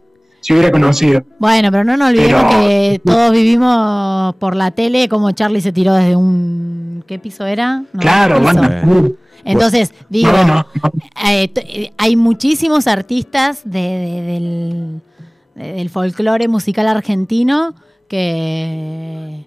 se hubiera conocido. Bueno, pero no nos olvidemos Pero- que todos vivimos por la tele como Charlie se tiró desde un... ¿Qué piso era? No, Claro, piso. bueno. Entonces, digo, No, no, no. eh, eh, hay muchísimos artistas de- de- del, de- del folclore musical argentino que,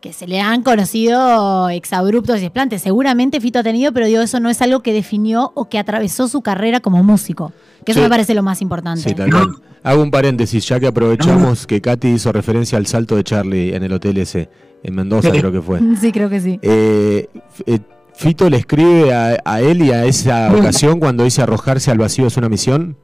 que se le han conocido exabruptos y desplantes. Seguramente Fito ha tenido, pero digo, eso no es algo que definió o que atravesó su carrera como músico. Que eso Sí. me parece lo más importante. Sí, tal cual. Hago un paréntesis, ya que aprovechamos que Katy hizo referencia al salto de Charlie en el hotel ese, en Mendoza creo que fue. Sí, creo que sí. Eh, eh, Fito le escribe a, a él y a esa ocasión cuando dice arrojarse al vacío es una misión.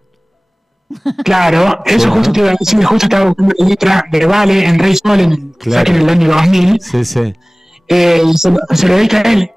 Claro, eso Bueno. justo te iba a decir, justo estaba buscando la letra de Vale en Rey Sol, en, el- Claro. que en el año 2000, Sí, sí. eh, se, lo- se lo dedica a él,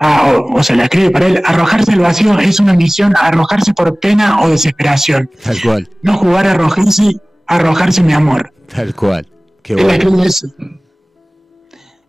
a- o, o se la escribe para él, arrojarse al vacío es una misión, arrojarse por pena o desesperación, Tal cual, no jugar a arrojarse, arrojarse mi amor. tal cual. Qué Él bueno. escribe eso.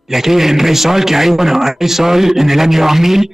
La escribe en Rey Sol, que ahí, bueno, Rey Sol en el año 2000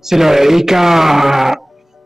se lo dedica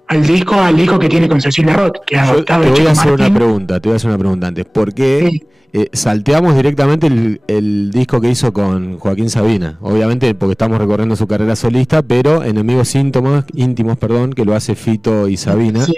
al disco, al hijo que tiene con Cecilia Roth, que Yo adoptaba te el voy a hacer una pregunta, te voy a hacer una pregunta antes. ¿Por qué Sí. Eh, salteamos directamente el, el disco que hizo con Joaquín Sabina? Obviamente porque estamos recorriendo su carrera solista, pero Enemigos Síntomas, íntimos, perdón, que lo hace Fito y Sabina. Sí.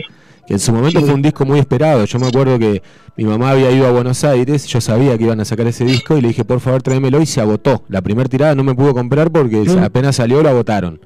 Que en su momento Sí. fue un disco muy esperado. Yo me acuerdo que mi mamá había ido a Buenos Aires, yo sabía que iban a sacar ese disco y le dije, por favor, tráemelo y se agotó. La primera tirada no me pudo comprar porque Sí. apenas salió lo agotaron.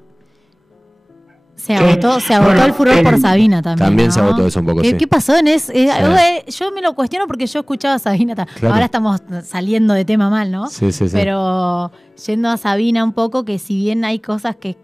Se agotó, se agotó Bueno, el furor eh, por Sabina también. También se agotó eso un poco, ¿Qué, sí. qué pasó en eso? yo me lo cuestiono porque yo escuchaba a Sabina. Claro. Ahora estamos saliendo de tema mal, ¿no? Sí, sí, sí. Pero yendo a Sabina un poco, que si bien hay cosas que,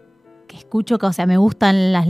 que escucho, que, o sea, me gustan las,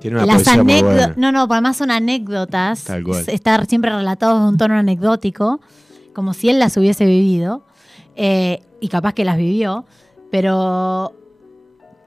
Tiene una las anécdotas. No, no, además son anécdotas. Tal cual. Estar siempre relatados de un tono anecdótico, como si él las hubiese vivido. eh, y capaz que las vivió. Pero.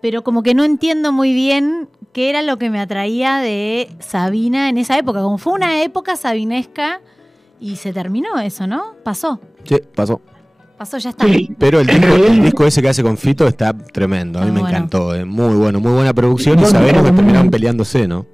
Pero como que no entiendo muy bien qué era lo que me atraía de Sabina en esa época. Como fue una época sabinesca y se terminó eso, ¿no? Pasó. Sí, pasó. Pasó, ya está. Sí, Pero el disco, el disco ese que hace con Fito está tremendo. A mí Muy me bueno. encantó. eh, Muy bueno, muy buena producción. Y sabemos que terminaron peleándose, ¿no?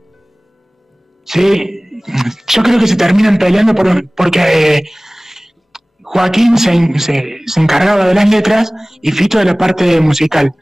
Sí, yo creo que se terminan peleando por, porque eh, Joaquín se, se- se encargaba de las letras y Fito de la parte musical.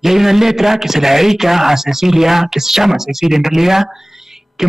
Y hay una letra que se la dedica a Cecilia, que se llama Cecilia en realidad, que,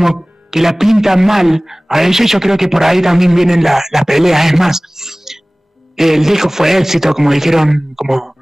que la pinta mal a ella y yo creo que por ahí también vienen la- las peleas. Es más, el disco fue éxito, como dijeron, como,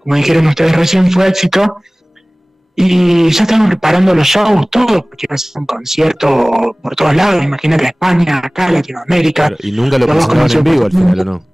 como dijeron ustedes recién, fue éxito. Y ya estaban preparando los shows, todo, porque iba a ser un concierto por todos lados, imagínate España, acá, Latinoamérica. Y nunca lo presentaron en vivo al final, ¿o no?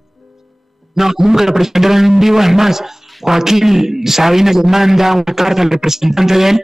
No, nunca lo presentaron en vivo, es más, Joaquín Sabina le manda una carta al representante de él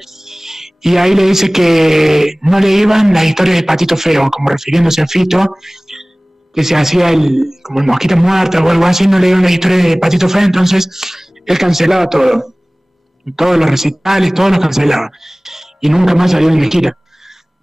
y ahí le dice que no le iban las historias de Patito Feo, como refiriéndose a Fito, que se hacía el, como el mosquito muerto o algo así, no le iban las historias de Patito Feo, entonces él cancelaba todo, todos los recitales, todos los cancelaba y nunca más salieron de gira.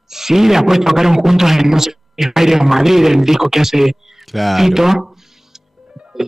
Sí, después tocaron juntos en, no sé, en Madrid, el disco que hace Claro. Fito.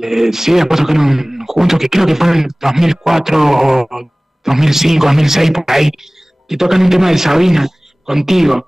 Eh, sí, después tocaron juntos, que creo que fue en el 2004 o 2005, 2006, por ahí, que tocan un tema de Sabina, contigo.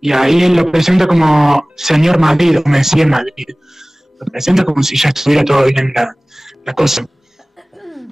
Y ahí él lo presenta como Señor Madrid, o Mesías Madrid. Lo presenta como si ya estuviera todo bien la, la cosa.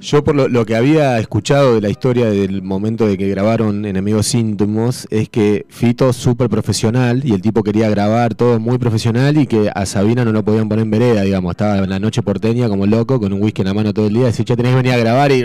Yo por lo, lo que había escuchado de la historia del momento de que grabaron Enemigos Íntimos es que Fito súper profesional y el tipo quería grabar todo muy profesional y que a Sabina no lo podían poner en vereda, digamos, estaba en la noche porteña como loco con un whisky en la mano todo el día, decía, che, tenés que venir a grabar y...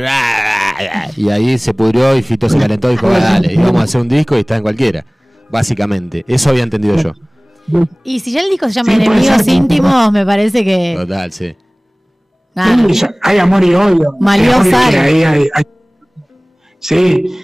Y ahí se pudrió y Fito se calentó y dijo, "Ah, dale, y vamos a hacer un disco y está en cualquiera, básicamente. Eso había entendido yo. Y si ya el disco se llama Sí, Enemigos íntimos, me parece que. Total, sí. Sí, hay amor y odio. Ahí hay- hay- sí,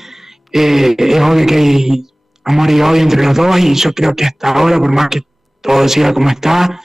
eh, es obvio que hay amor y odio entre los dos y yo creo que hasta ahora, por más que todo siga como está,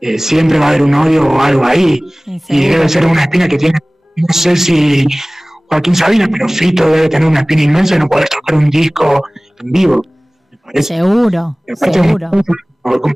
eh, siempre va a haber un odio o algo ahí. Y debe ser una espina que tiene, no sé si Joaquín Sabina, pero Fito debe tener una espina inmensa de no poder tocar un disco en vivo. Me parece. Seguro, seguro. como- como-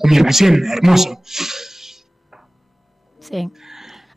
como recién, hermoso. Sí.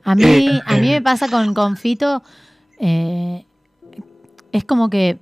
A mí, Eh, a mí eh. me pasa con, con Fito, eh, es como que,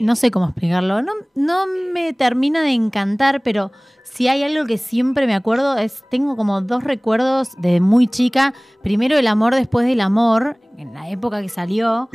no sé cómo explicarlo, no, no me termina de encantar, pero si hay algo que siempre me acuerdo, es tengo como dos recuerdos de muy chica. Primero el amor después del amor, en la época que salió.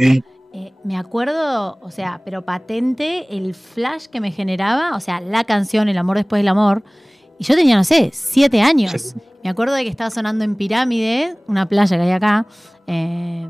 Eh, me acuerdo, o sea, pero patente el flash que me generaba, o sea, la canción El amor después del amor. Y yo tenía, no sé, siete años. Sí. Me acuerdo de que estaba sonando en Pirámide, una playa que hay acá, eh,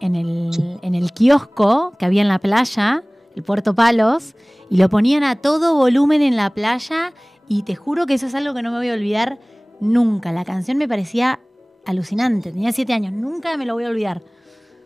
en, el, en el kiosco que había en la playa, el Puerto Palos, y lo ponían a todo volumen en la playa. Y te juro que eso es algo que no me voy a olvidar nunca. La canción me parecía alucinante. Tenía siete años, nunca me lo voy a olvidar.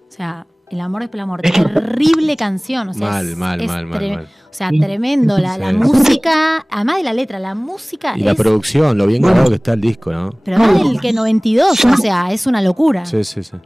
O sea, El amor después del amor. Es que- Terrible canción. O sea, Mal, es- mal, es mal, mal, mal. O sea, tremendo. La, la Sí. música, además de la letra, la música Y la es. producción, lo bien Bueno. grabado que está el disco, ¿no? Pero además del que 92, o sea, es una locura. Sí, sí, sí.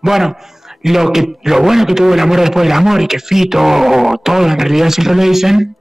Bueno, lo que lo bueno que tuvo el amor después del amor y que Fito o todos en realidad siempre lo dicen,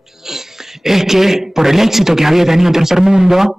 es que por el éxito que había tenido Tercer Mundo,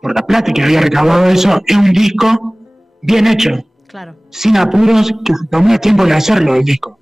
por la plata que había recaudado eso, es un disco bien hecho, Claro. sin apuros, que se tomó el tiempo de hacerlo el disco.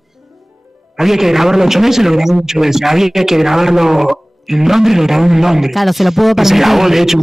Había que grabarlo ocho veces, lo grabó ocho veces. Había que grabarlo en Londres, lo grabó en Londres. Claro, se lo pudo se permitir. grabó, de hecho,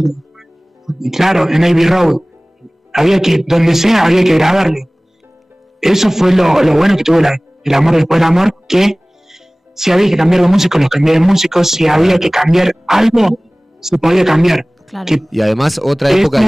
claro, en Abbey Road. Había que, donde sea, había que grabarlo. Eso fue lo, lo bueno que tuvo la- el amor después del amor, que si había que cambiar de músicos, los cambié de músicos, si había que cambiar algo, se podía cambiar. Claro. Que- Y además otra época,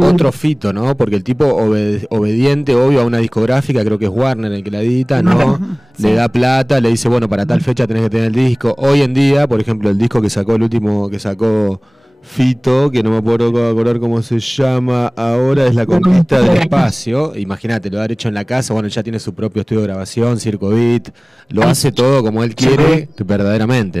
otro fito, ¿no? Porque el tipo obede- obediente, obvio, a una discográfica, creo que es Warner el que la edita, ¿no? Sí. Le da plata, le dice, bueno, para tal fecha tenés que tener el disco. Hoy en día, por ejemplo, el disco que sacó, el último que sacó Fito, que no me puedo acordar cómo se llama ahora, es La Conquista del Espacio. Imagínate, lo ha hecho en la casa, bueno, ya tiene su propio estudio de grabación, Circo Beat, lo hace todo como él quiere, verdaderamente,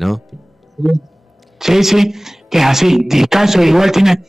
¿no? Sí, sí, que es así. Discaso igual tiene.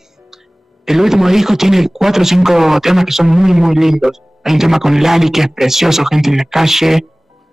El último disco tiene cuatro o cinco temas que son muy, muy lindos. Hay un tema con Lali que es precioso, gente en la calle.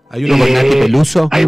Hay uno con Eh, Nati Peluso. Hay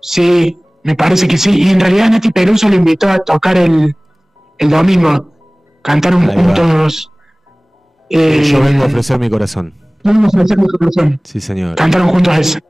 Sí, me parece que sí. Y en realidad Nati Peluso lo invitó a tocar el, el domingo. Cantaron juntos. eh, Yo vengo a ofrecer mi corazón. Yo vengo a ofrecer mi corazón. Sí, señor. Cantaron juntos ese.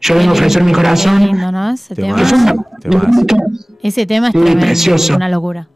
Yo vengo a ofrecer mi corazón. lindo, ¿no? Ese tema, una- Temazo. ese tema es tremendo, precioso. una locura.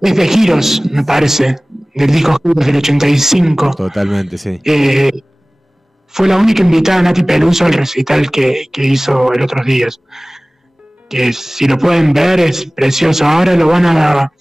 Es de Giros, me parece. Del disco Giros del 85. Totalmente, sí. Eh, fue la única invitada Nati Peluso al recital que, que hizo el otros días. Que si lo pueden ver es precioso. Ahora lo van a,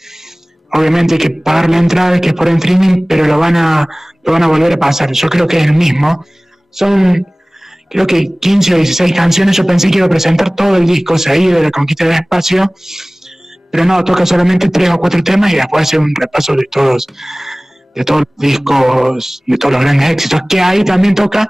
obviamente hay que pagar la entrada, que es por streaming, pero lo van a, lo van a volver a pasar. Yo creo que es el mismo. Son, creo que 15 o 16 canciones. Yo pensé que iba a presentar todo el disco seguido de la conquista del espacio, pero no, toca solamente tres o cuatro temas y después hace un repaso de todos de todos los discos, de todos los grandes éxitos, que ahí también toca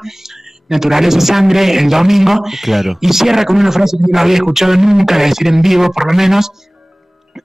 Naturaleza Sangre el domingo, Claro. y cierra con una frase que no había escuchado nunca decir en vivo, por lo menos,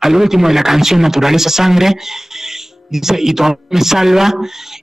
al último de la canción Naturaleza Sangre, dice, y tu amor me salva,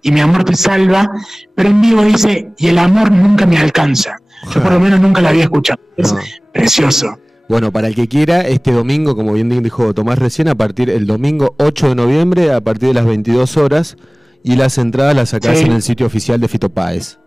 y mi amor te salva, pero en vivo dice, y el amor nunca me alcanza. Yo por lo menos nunca la había escuchado. Es No. precioso. Bueno, para el que quiera, este domingo, como bien dijo Tomás recién, a partir el domingo 8 de noviembre, a partir de las 22 horas, y las entradas las sacás Sí. en el sitio oficial de Fito Páez,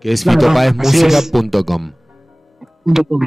que es Claro, fitopaezmusica.com.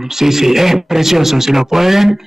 Sí, sí, es precioso. Si lo pueden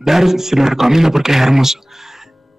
ver, se lo recomiendo porque es hermoso.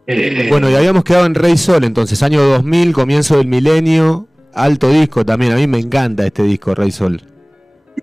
Eh, Bueno, y habíamos quedado en Rey Sol, entonces, año 2000, comienzo del milenio, alto disco también, a mí me encanta este disco, Rey Sol.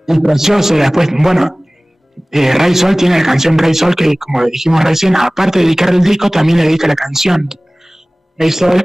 Es precioso. y Después, bueno, eh, Rey Sol tiene la canción Rey Sol, que como dijimos recién, aparte de dedicar el disco, también le dedica la canción Rey Sol,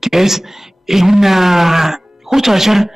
que es, es una. Justo ayer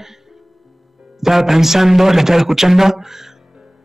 estaba pensando, la estaba escuchando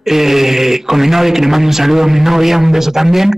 eh, con mi novia, que le mando un saludo a mi novia, un beso también,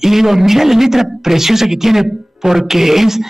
y digo, mirá la letra preciosa que tiene, porque es.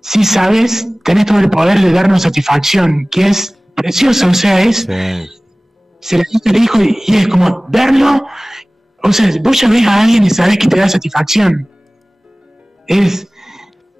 Si sabes, tenés todo el poder de darnos satisfacción, que es preciosa, o sea, es Sí. se le dice al hijo y, y es como verlo, o sea, vos ya ves a alguien y sabes que te da satisfacción. Es,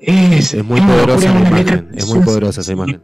es, Es muy poderosa la letra imagen, es muy poderosa esa imagen.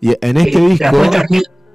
Y en este Sí, disco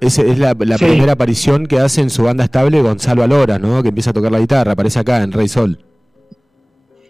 es, es la, la Sí. primera aparición que hace en su banda estable Gonzalo Alora, ¿no? Que empieza a tocar la guitarra, aparece acá en Rey Sol.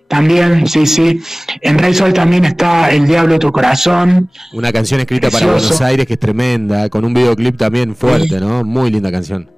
También, sí, sí. En Rey Sol también está El Diablo de tu Corazón. Una canción escrita para. Buenos Aires que es tremenda, con un videoclip también fuerte, ¿no? Muy linda canción.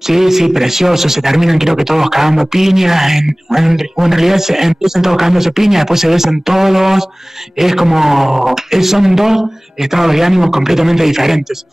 Sí, sí, precioso. Se terminan, creo que todos cagando piña. En, en, en realidad se empiezan todos cagándose piña, después se besan todos. Es como. es- son dos estados de ánimo completamente diferentes.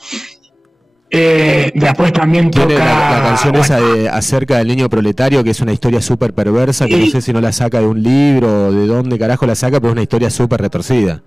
Eh, después también Tiene la, la canción bueno, esa de acerca del niño proletario, que es una historia súper perversa, que no sé si no la saca de un libro o de dónde carajo la saca, pero es una historia súper retorcida.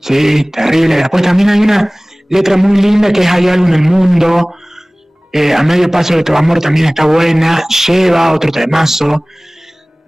Sí, terrible. Después también hay una letra muy linda que es Hay algo en el mundo. Eh, a medio paso de tu amor también está buena. Lleva otro temazo.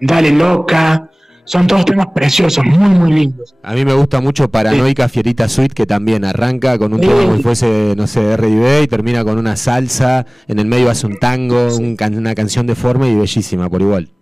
Dale loca. Son todos temas preciosos, muy, muy lindos. A mí me gusta mucho Paranoica Fierita Suite, que también arranca con un tema como fuese, no sé, R&B y termina con una salsa, en el medio hace un tango, una canción de forma y bellísima por igual.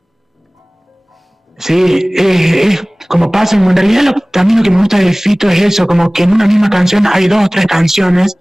Sí, es, como pasa, en realidad también lo que me gusta de Fito es eso, como que en una misma canción hay dos o tres canciones,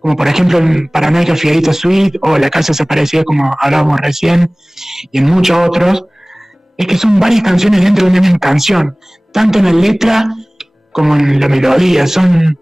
como por ejemplo en Paranoica Fierita Suite o La Casa Desaparecida, como hablábamos recién, y en muchos otros, es que son varias canciones dentro de una misma canción, tanto en la letra como en la melodía, son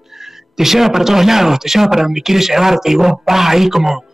te lleva para todos lados, te lleva para donde quieres llevarte y vos vas ahí como,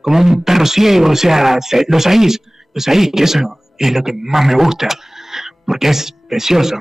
como un perro ciego, o sea, los ahí, los ahí, que eso es lo que más me gusta, porque es precioso.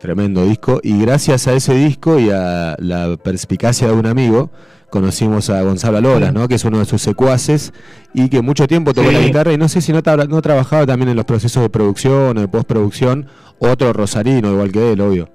Tremendo disco, y gracias a ese disco y a la perspicacia de un amigo, conocimos a Gonzalo Loras, ¿no? que es uno de sus secuaces y que mucho tiempo tocó la guitarra y no sé si no, no trabajaba también en los procesos de producción o de postproducción, otro rosarino igual que él, obvio.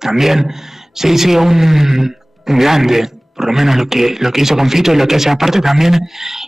También, sí, sí, un, grande, por lo menos lo que, lo que hizo con Fito y lo que hace aparte también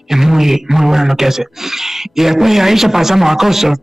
es muy, muy bueno lo que hace. Y después de ahí ya pasamos a Coso,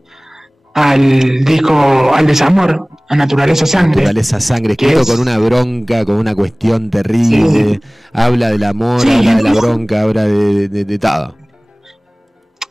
al disco Al Desamor, a Naturaleza Sangre. Naturaleza Sangre, escrito con una bronca, con una cuestión terrible. Habla del amor, habla de la bronca, habla de, de, todo.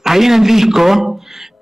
Ahí en el disco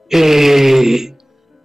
eh,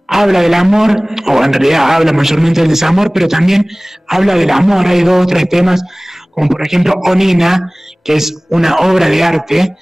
habla del amor, o en realidad habla mayormente del desamor, pero también habla del amor. Hay dos o tres temas, como por ejemplo Onina, que es una obra de arte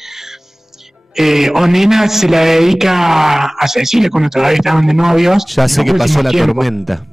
eh, Onena se la dedica a Cecilia cuando todavía estaban de novios. Ya sé que pasó la tormenta.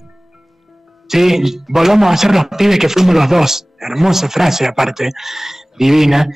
Sí, volvamos a ser los pibes que fuimos los dos. Hermosa frase, aparte, divina.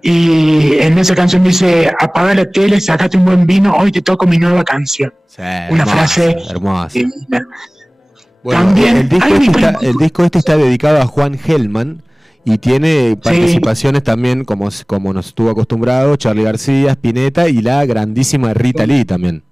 Y en esa canción dice: Apaga la tele, sacate un buen vino, hoy te toco mi nueva canción. Una frase hermosa. Divina. También, el disco, este está, el disco este está dedicado a Juan Hellman y tiene participaciones también, como, como nos estuvo acostumbrado, Charlie García, Spinetta y la grandísima Rita Lee también.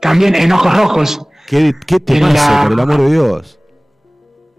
También en Ojos Rojos. ¿Qué, qué te pasa, por el amor de Dios?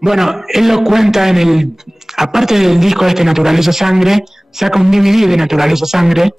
Bueno, él lo cuenta en el. Aparte del disco de este Naturaleza Sangre, saca un DVD de Naturaleza Sangre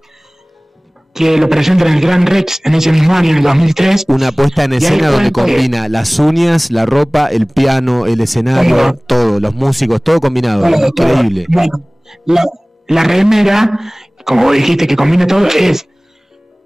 que lo presenta en el Gran Rex en ese mismo año, en el 2003. Una puesta en escena donde combina las uñas, la ropa, el piano, el escenario, todo, los músicos, todo combinado. increíble. la, remera, como vos dijiste que combina todo, es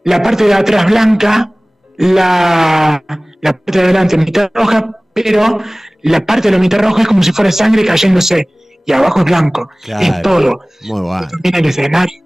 la parte de atrás blanca, la, la parte de adelante mitad roja, pero la parte de la mitad roja es como si fuera sangre cayéndose y abajo es blanco. es todo. Muy bueno. el escenario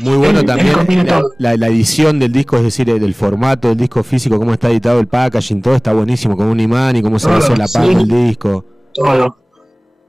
muy bueno también la, edición del disco, es decir, el formato del disco físico, cómo está editado el packaging, todo está buenísimo, con un imán y cómo se hace la paz del disco. Todo,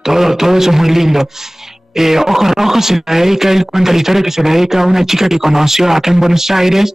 todo, todo eso es muy lindo. Eh, Ojos Rojos se la dedica, él cuenta la historia que se la dedica a una chica que conoció acá en Buenos Aires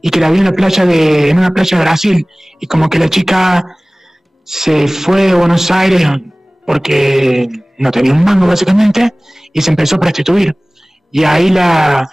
y que la vio en, la playa de, en una playa de Brasil. Y como que la chica se fue de Buenos Aires porque no tenía un mango básicamente y se empezó a prostituir. Y ahí la,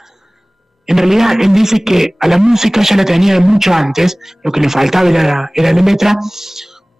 en realidad, él dice que a la música ya la tenía mucho antes, lo que le faltaba era, la letra,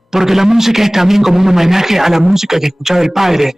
porque la música es también como un homenaje a la música que escuchaba el padre.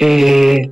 Eh,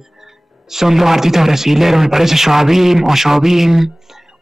son dos artistas brasileños, me parece Joabim o Joabim,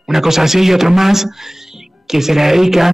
una cosa así, y otro más, que se le dedica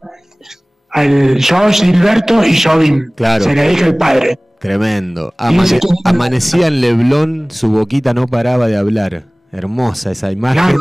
al George Gilberto y Joabim. Claro. Se le dedica al padre. Tremendo. amanecía en Leblon, su boquita no paraba de hablar. Hermosa esa imagen.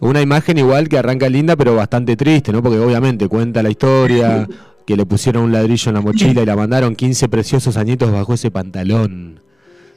Una imagen igual que arranca linda, pero bastante triste, ¿no? Porque obviamente cuenta la historia, que le pusieron un ladrillo en la mochila y la mandaron 15 preciosos añitos bajo ese pantalón.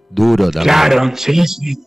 Duro también. Claro, sí, sí.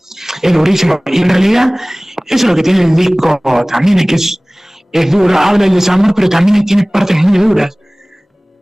Es durísimo. Y en realidad, eso es lo que tiene el disco también, es que es, duro. Habla del desamor, pero también tiene partes muy duras.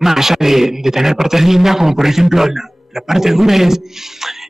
Más allá de, tener partes lindas, como por ejemplo la, la parte dura es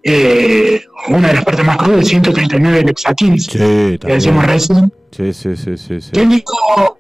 eh, una de las partes más crudas, 139 del sí, que decimos recién. Sí, sí, sí, sí, Que dijo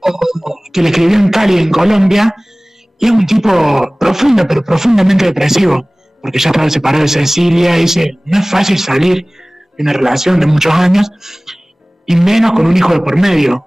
que le escribió en Cali, en Colombia, y es un tipo profundo, pero profundamente depresivo, porque ya estaba separado de Cecilia, y dice, no es fácil salir de una relación de muchos años, y menos con un hijo de por medio,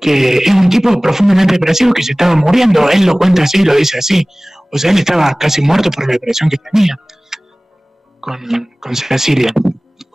que es un tipo profundamente depresivo que se estaba muriendo, él lo cuenta así, lo dice así, o sea, él estaba casi muerto por la depresión que tenía con, Cecilia.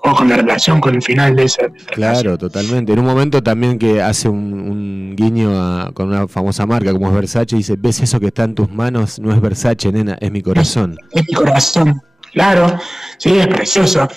o con la relación con el final de esa. esa Claro, relación. totalmente. En un momento también que hace un, un guiño a- con una famosa marca como es Versace, dice, ¿ves eso que está en tus manos? No es Versace, nena, es mi corazón. Es mi corazón. Claro, sí, es precioso.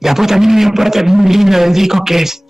Después también hay una parte muy linda del disco que es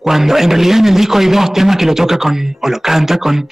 cuando en realidad en el disco hay dos temas que lo toca con, o lo canta con,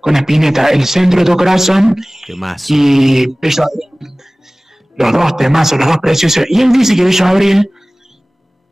con Spinetta, El centro de tu corazón más. y Bello Abril. Los dos temas, los dos preciosos. Y él dice que Bello Abril,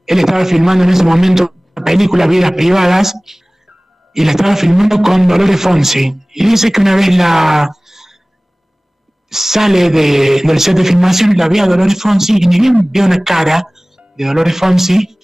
él estaba filmando en ese momento la película Vidas Privadas y la estaba filmando con Dolores Fonsi. Y dice que una vez la sale de- del set de filmación la ve a Dolores Fonsi y ni bien ve una cara de Dolores Fonsi,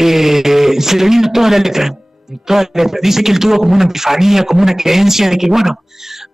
eh, se le vino toda la letra. Toda la letra. Dice que él tuvo como una epifanía, como una creencia de que, bueno,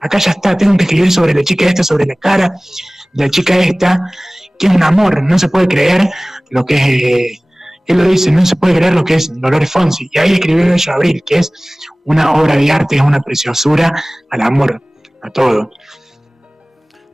acá ya está, tengo que escribir sobre la chica esta, sobre la cara de la chica esta, que es un amor, no se puede creer lo que es, eh, él lo dice, no se puede creer lo que es Dolores Fonsi, y ahí escribió Bello Abril, que es una obra de arte, es una preciosura al amor, a todo.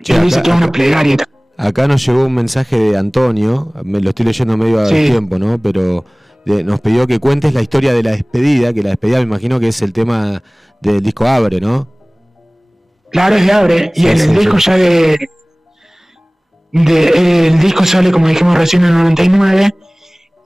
Che, él dice que es una plegaria. Acá nos llegó un mensaje de Antonio, me lo estoy leyendo medio a Sí. tiempo, ¿no? Pero de- nos pidió que cuentes la historia de la despedida, que la despedida me imagino que es el tema del disco Abre, ¿no? Claro, es de Abre, y Sí, el disco ya de, de- El disco sale, como dijimos recién, en el 99,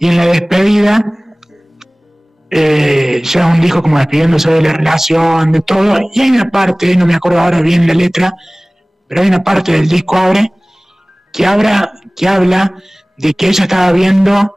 y en la despedida eh, ya es un disco como despidiéndose de la relación, de todo, y hay una parte, no me acuerdo ahora bien la letra, pero hay una parte del disco Abre que, habla, que habla de que ella estaba viendo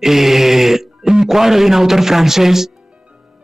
eh, un cuadro de un autor francés,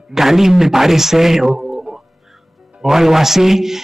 Galín me parece, o, o algo así.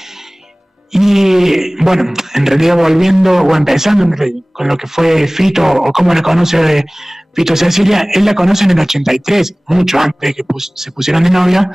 Y bueno, en realidad volviendo o empezando con lo que fue Fito o cómo la conoce Fito Cecilia, él la conoce en el 83, mucho antes de que se pusieron de novia,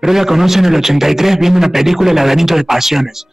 pero la conoce en el 83 viendo una película, El laberinto de pasiones.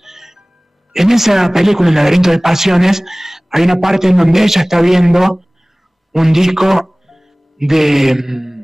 En esa película, El laberinto de pasiones, hay una parte en donde ella está viendo un disco de mm,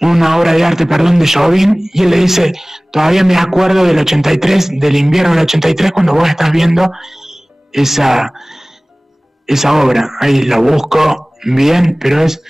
una obra de arte, perdón, de Jobim, y él le dice, todavía me acuerdo del 83, del invierno del 83, cuando vos estás viendo esa, esa obra. Ahí la busco bien, pero es...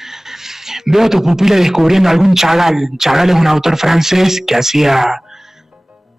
Veo a tu pupila descubriendo algún Chagall. Chagall es un autor francés que hacía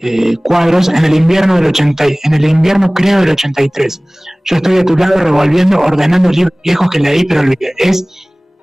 eh, cuadros en el invierno del 80, y- en el invierno creo del 83. Yo estoy a tu lado revolviendo, ordenando libros viejos que leí, pero olvidé. Es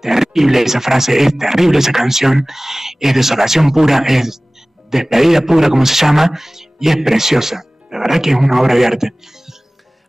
terrible esa frase, es terrible esa canción, es desolación pura, es despedida pura, como se llama, y es preciosa. La verdad que es una obra de arte.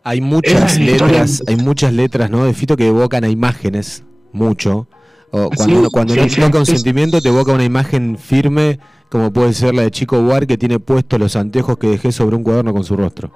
Hay muchas es letras, hay muchas letras, ¿no? De Fito que evocan a imágenes, mucho. O cuando, Sí, uno- cuando sí, no sí, toca un sentimiento, te evoca una imagen firme, como puede ser la de Chico Buar, que tiene puestos los anteojos que dejé sobre un cuaderno con su rostro.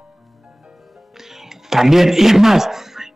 También, y es más,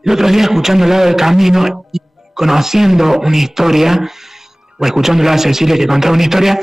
el otro día escuchando al lado del camino conociendo una historia, o escuchando a Cecilia que contaba una historia,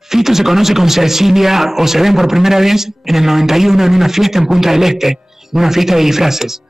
Fito se conoce con Cecilia, o se ven por primera vez en el 91 en una fiesta en Punta del Este, en una fiesta de disfraces.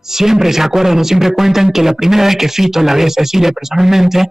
Siempre se acuerdan o siempre cuentan que la primera vez que Fito la ve a Cecilia personalmente,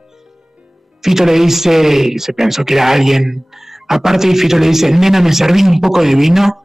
Fito le dice, se pensó que era alguien aparte, y Fito le dice, nena, ¿me servís un poco de vino?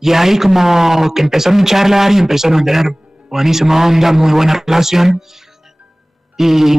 Y ahí como que empezaron a charlar y empezaron a tener buenísima onda, muy buena relación. Y,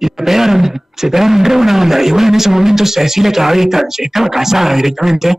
y se pegaron, se pegaron re buena onda. Igual en ese momento Cecilia todavía está- estaba casada directamente.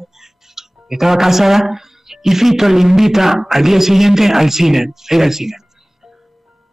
Estaba casada. Y Fito le invita al día siguiente al cine, a ir al cine.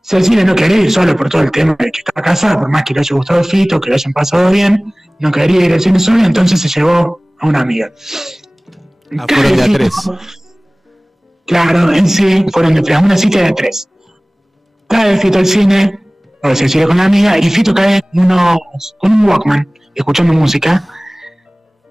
Cecilia no quería ir solo por todo el tema de que estaba casada, por más que le haya gustado Fito, que le hayan pasado bien, no quería ir al cine sola, entonces se llevó a una amiga. Ah, fueron de a Cae tres. Claro, en sí fueron de tres, una cita de tres. Cae Fito al cine, o Cecilia con la amiga, y Fito cae con, unos, con un Walkman, escuchando música.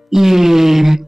Y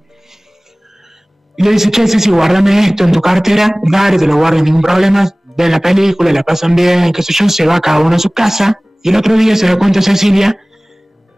y le dice, che, Ceci, guárdame esto en tu cartera, dale, te lo guardo, ningún problema, ven la película, la pasan bien, qué sé yo, se va cada uno a su casa, y el otro día se da cuenta Cecilia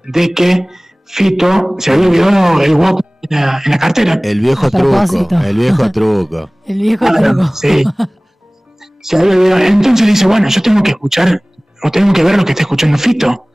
de que Fito se había olvidado el Walkman en la, en la cartera. El viejo truco, el viejo truco. El viejo Claro, truco. sí. Se había olvidado. Entonces dice, bueno, yo tengo que escuchar, o tengo que ver lo que está escuchando Fito.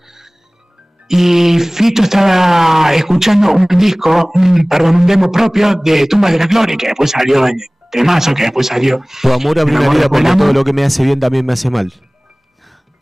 Y Fito estaba escuchando un disco, un, perdón, un demo propio de Tumba de la Gloria, que después salió en temazo que después salió. Tu amor una amor vida porque todo lo que me hace bien también me hace mal.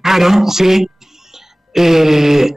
Claro, sí. Eh,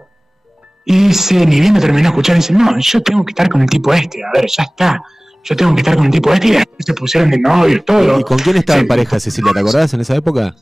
y dice, ni bien lo terminó de escuchar, dice, no, yo tengo que estar con el tipo este, a ver, ya está. Yo tengo que estar con el tipo este y después se pusieron de novio, todo. ¿Y con quién estaba Sí. en pareja Cecilia? ¿Te acordás en esa época?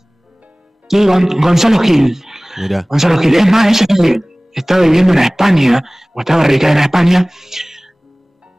Sí, Gon- Gonzalo Gil. Mirá. Gonzalo Gil. Es más, ella estaba, estaba viviendo en España, o estaba radicada en España.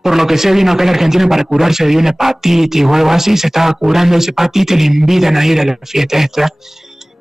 Por lo que sé, vino acá a la Argentina para curarse de una hepatitis o algo así. Se estaba curando esa hepatitis, le invitan a ir a la fiesta esta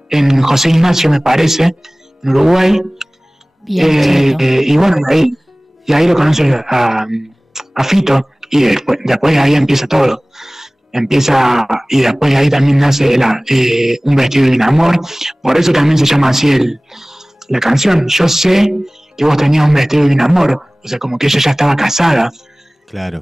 en José Ignacio, me parece, en Uruguay. Bien, Eh, eh, y bueno, ahí, y ahí lo conoce a, a Fito, y después, después de ahí empieza todo. Empieza, y después de ahí también nace la, eh, un vestido de un amor. Por eso también se llama así el, la canción. Yo sé que vos tenías un vestido de un amor, o sea, como que ella ya estaba casada,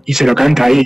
Y se lo canta ahí.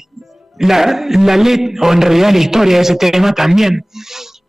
La, la let- o en realidad la historia de ese tema también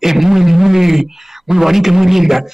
es muy, muy, muy bonita y muy linda.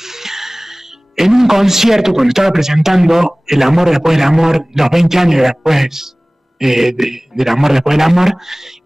En un concierto, cuando estaba presentando El amor después del amor, los 20 años después eh, de- del amor después del amor,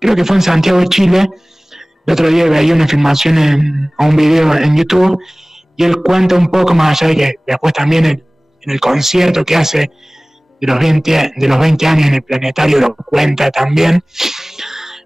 creo que fue en Santiago de Chile. El otro día veía una filmación en, o un video en YouTube y él cuenta un poco más allá de que después también en el concierto que hace de los 20, de los 20 años en el planetario lo cuenta también,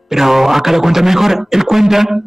pero acá lo cuenta mejor. Él cuenta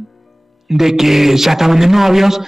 de que ya estaban de novios,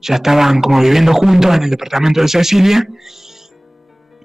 ya estaban como viviendo juntos en el departamento de Cecilia,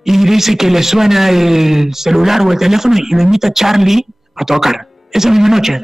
y dice que le suena el celular o el teléfono y le invita a Charlie a tocar. Esa misma noche,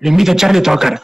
le invita a Charlie a tocar.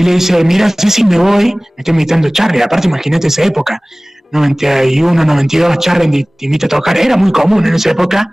Y le dice, mira, Ceci, me voy, me está invitando Charlie. Aparte, imagínate esa época, 91, 92, Charlie te invita a tocar. Era muy común en esa época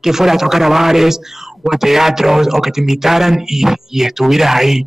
que fuera a tocar a bares o a teatros o que te invitaran y, y estuvieras ahí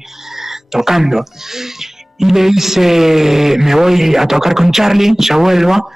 tocando. Y le dice, me voy a tocar con Charlie, ya vuelvo.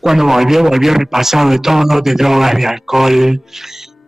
Cuando volvió, volvió repasado de todo, de drogas, de alcohol,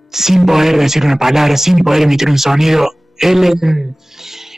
sin poder decir una palabra, sin poder emitir un sonido. Él en,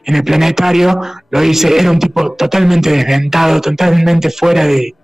en el planetario lo dice, era un tipo totalmente desdentado, totalmente fuera de,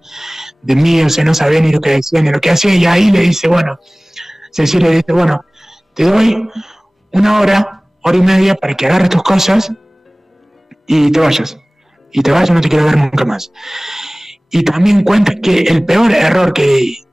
de mí, o sea, no sabía ni lo que decía ni lo que hacía, y ahí le dice, bueno, Cecilia le dice, bueno, te doy una hora, hora y media para que agarres tus cosas y te vayas. Y te vayas, no te quiero ver nunca más. Y también cuenta que el peor error que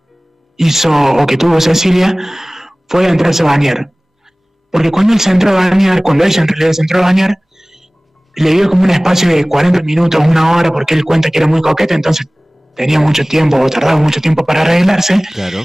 hizo o que tuvo Cecilia fue entrarse a bañar. Porque cuando él se entró a bañar, cuando ella en realidad se entró a bañar, le dio como un espacio de 40 minutos, una hora, porque él cuenta que era muy coqueta, entonces tenía mucho tiempo o tardaba mucho tiempo para arreglarse. Claro.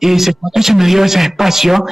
Y dice, cuando ella me dio ese espacio,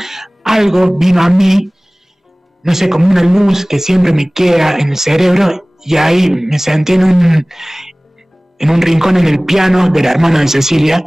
algo vino a mí, no sé, como una luz que siempre me queda en el cerebro, y ahí me senté en un, en un rincón en el piano de la hermana de Cecilia,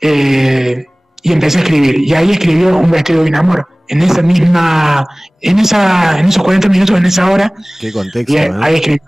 eh, y empecé a escribir. Y ahí escribió Un vestido de un amor. En esa misma, en esa, en esos 40 minutos, en esa hora, Qué contexto, y ahí, ahí escribió.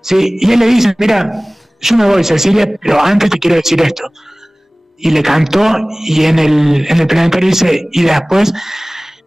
Sí, y él le dice, mira, yo me voy, Cecilia, pero antes te quiero decir esto. Y le cantó, y en el, en el planetario dice, y después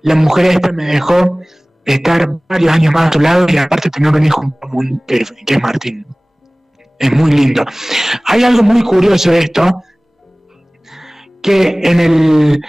la mujer esta me dejó estar varios años más a tu lado y aparte tener un hijo común, que, que es Martín. Es muy lindo. Hay algo muy curioso de esto, que en el,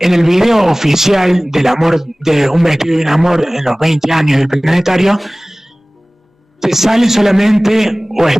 en el video oficial del amor, de un vestido de un amor en los 20 años del planetario, te sale solamente, o, es-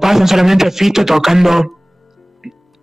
pasan solamente Fito tocando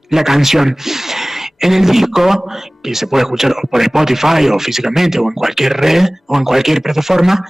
la canción. En el disco, que se puede escuchar por Spotify o físicamente o en cualquier red o en cualquier plataforma,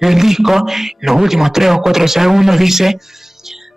en el disco, en los últimos 3 o 4 segundos dice,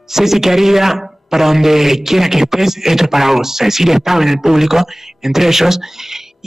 Ceci querida, para donde quiera que estés, esto es para vos. Cecilia estaba en el público, entre ellos,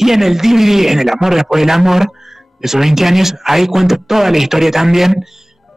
y en el DVD, en El amor después del amor, de sus 20 años, ahí cuenta toda la historia también,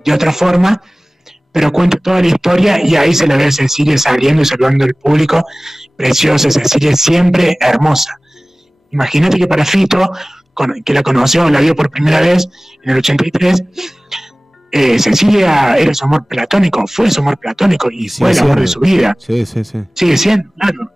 de otra forma, pero cuenta toda la historia y ahí se la ve a Cecilia saliendo y saludando al público, preciosa, Cecilia siempre hermosa. Imagínate que para Fito, con- que la conoció, la vio por primera vez en el 83, eh, Cecilia era su amor platónico, fue su amor platónico y, fue el amor de su vida. Sí, sí, sí. Sigue siendo, claro,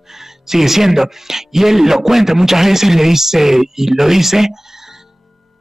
sigue siendo. Y él lo cuenta muchas veces, le dice, y lo dice,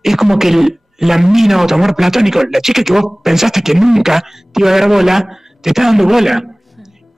es como que el- la mina o tu amor platónico, la chica que vos pensaste que nunca te iba a dar bola, te está dando bola.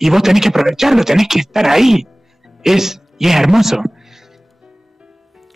Y vos tenés que aprovecharlo, tenés que estar ahí. Es, y es hermoso.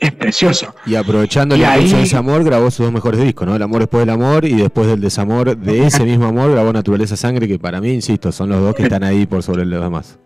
es precioso. Y aprovechando el Y ahí- de ese amor, grabó sus dos mejores discos, ¿no? El amor después del amor y después del desamor de ese mismo amor grabó Naturaleza Sangre, que para mí, insisto, son los dos que están ahí por sobre los demás.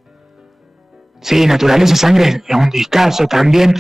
Sí, Naturaleza Sangre es un discazo también.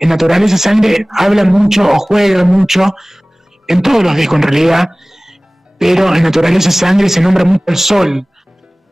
En Naturaleza Sangre habla mucho o juega mucho, en todos los discos en realidad, pero en Naturaleza Sangre se nombra mucho el sol,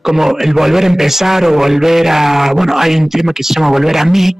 como el volver a empezar o volver a. Bueno, hay un tema que se llama Volver a mí,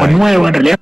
o nuevo en realidad.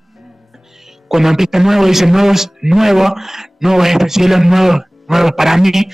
Cuando empieza nuevo, dice nuevos, nuevo, nuevos este cielo, nuevos, nuevos para mí.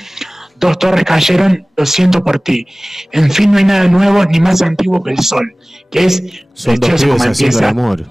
Dos torres cayeron, lo siento por ti. En fin, no hay nada nuevo ni más antiguo que el sol, que es Son dos pibes haciendo el amor.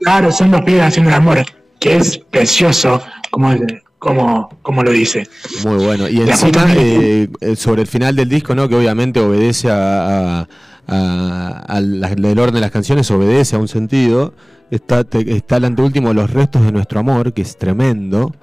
Claro, son dos pibes haciendo el amor, que es precioso, como, como, como lo dice. Muy bueno. Y encima, eh, eh, sobre el final del disco, ¿no? Que obviamente obedece a, a- orden de las canciones, obedece a un sentido. Está, te- está el anteúltimo, Los restos de nuestro amor, que es tremendo.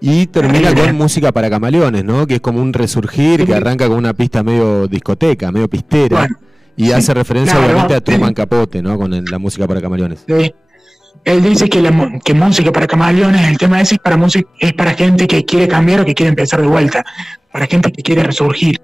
Y termina con música para camaleones, ¿no? Que es como un resurgir que arranca con una pista medio discoteca, medio pistera. Bueno, y hace referencia claro, obviamente a. Truman Capote, ¿no? Con el- la música para camaleones. Sí. Él dice que, la, que música para camaleones, el tema ese es para, música, es para gente que quiere cambiar o que quiere empezar de vuelta, para gente que quiere resurgir.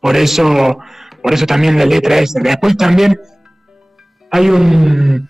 Por eso, por eso también la letra es. Después también hay un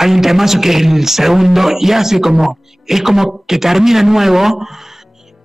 hay un temazo que es el segundo y hace como, es como que termina nuevo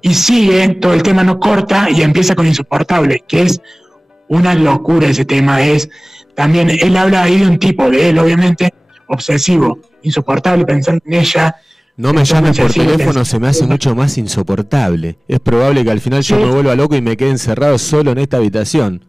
y sigue, todo el tema no corta y empieza con insoportable, que es una locura ese tema. Es también, él habla ahí de un tipo, de él obviamente, obsesivo, insoportable pensando en ella. No me llames por teléfono, se me hace mucho más insoportable. Es probable que al final yo Sí. me vuelva loco y me quede encerrado solo en esta habitación.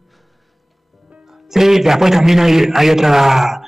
Sí, después también hay, hay otra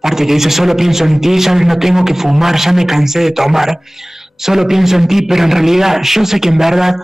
parte que dice, solo pienso en ti, ya no tengo que fumar, ya me cansé de tomar, solo pienso en ti, pero en realidad yo sé que en verdad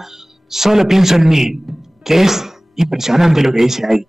solo pienso en mí, que es impresionante lo que dice ahí.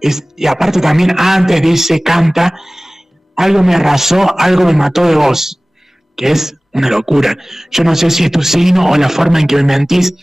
Es, y aparte también antes dice, canta, algo me arrasó, algo me mató de vos, que es una locura. Yo no sé si es tu signo o la forma en que me mentís,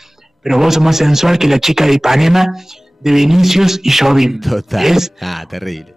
pero vos sos más sensual que la chica de Ipanema, de Vinicius y Jobim. Total. Es, Ah, terrible.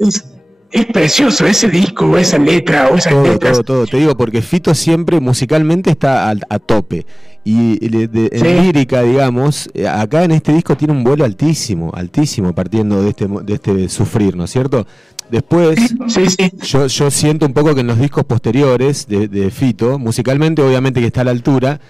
es, es precioso ese disco, o esa letra, o esas Todo, letras. todo, todo. Te digo, porque Fito siempre musicalmente está a, tope. Y le- de- en lírica, digamos, eh, acá en este disco tiene un vuelo altísimo, altísimo, partiendo de este, de este sufrir, ¿no es cierto? Después, Sí, sí, yo, yo siento un poco que en los discos posteriores de, de Fito, musicalmente obviamente que está a la altura,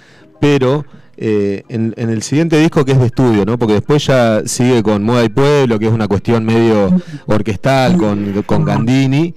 pero eh, en, en el siguiente disco que es de estudio, ¿no? Porque después ya sigue con Moda y Pueblo, que es una cuestión medio orquestal, con, con Gandini.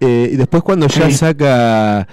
eh, y después cuando ya saca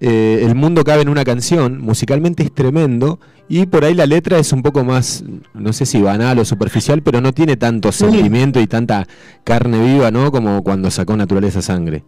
eh, El mundo cabe en una canción, musicalmente es tremendo. Y por ahí la letra es un poco más, no sé si banal o superficial, pero no tiene tanto sentimiento y tanta carne viva, ¿no? Como cuando sacó Naturaleza Sangre.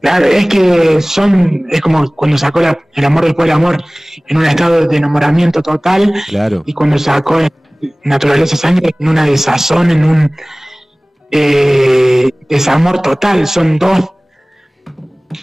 claro, es que son, es como cuando sacó la- el amor después del amor en un estado de enamoramiento total, Claro. y cuando sacó Naturaleza Sangre en una desazón, en un eh, desamor total, son dos,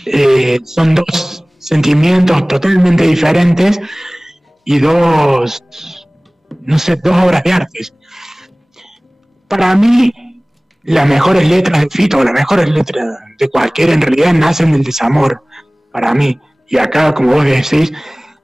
eh, son dos sentimientos totalmente diferentes y dos, no sé, dos obras de arte. Para mí, las mejores letras de Fito, las mejores letras de cualquiera, en realidad nacen del desamor, para mí. Y acá, como vos decís,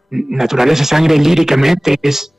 Naturaleza Sangre líricamente es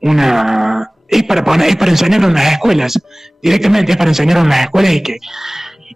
una... Es para, poner, es para enseñarlo en las escuelas, directamente es para enseñarlo en las escuelas y que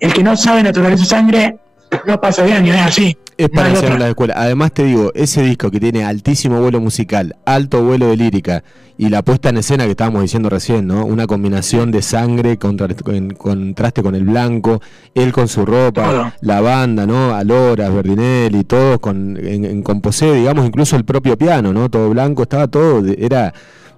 el que no sabe Naturaleza Sangre no pasa de año, es así. Es No para hay hacer la escuela. Además te digo, ese disco que tiene altísimo vuelo musical, alto vuelo de lírica y la puesta en escena que estábamos diciendo recién, ¿no? Una combinación de sangre contra, en contraste con el blanco, él con su ropa, Todo. la banda, ¿no? Aloras, Verdinelli, todos con, en, en composé, digamos, incluso el propio piano, ¿no? Todo blanco, estaba todo, era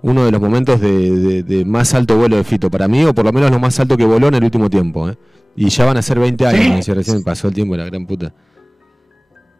uno de los momentos de, de- de más alto vuelo de Fito para mí, o por lo menos lo más alto que voló en el último tiempo, ¿eh? Y ya van a ser 20 años, Sí. me decía recién, pasó el tiempo la gran puta.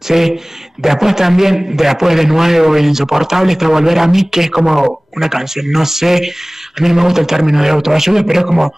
Sí, después también, después de nuevo, el insoportable está Volver a mí, que es como una canción, no sé, a mí no me gusta el término de autoayuda, pero es como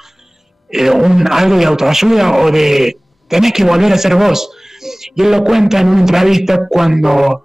eh, un, algo de autoayuda o de tenés que volver a ser vos. Y él lo cuenta en una entrevista cuando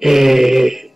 eh,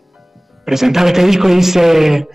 presentaba este disco y dice,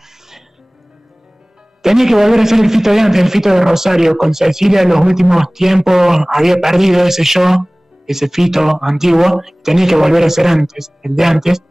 tenía que volver a ser el Fito de antes, el Fito de Rosario, con Cecilia en los últimos tiempos había perdido ese yo, ese fito antiguo, tenía que volver a ser antes, el de antes.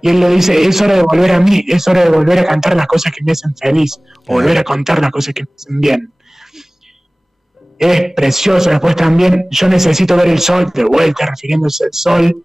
Y él lo dice, es hora de volver a mí, es hora de volver a cantar las cosas que me hacen feliz, o volver a contar las cosas que me hacen bien. Es precioso, después también, yo necesito ver el sol de vuelta, refiriéndose al sol.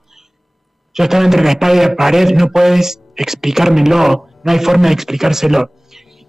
Yo estaba entre la espada y la pared, no puedes explicármelo, no hay forma de explicárselo.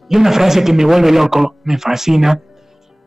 Y una frase que me vuelve loco, me fascina,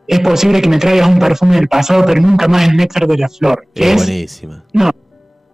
es posible que me traigas un perfume del pasado, pero nunca más el néctar de la flor. Es, es buenísima. No,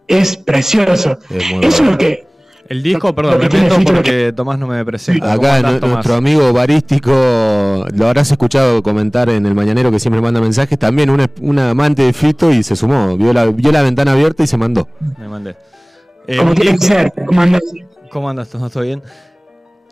es precioso. Es muy Eso es lo que... El disco, perdón, lo que me meto porque Tomás no me presenta. ¿Cómo Acá nuestro amigo barístico, lo habrás escuchado comentar en el Mañanero que siempre manda mensajes, también un, un amante de Fito y se sumó, vio la, vio la ventana abierta y se mandó. Me mandé. Eh, Como un tiene que ser, ¿cómo andas? ¿Cómo andas? ¿Todo todo bien?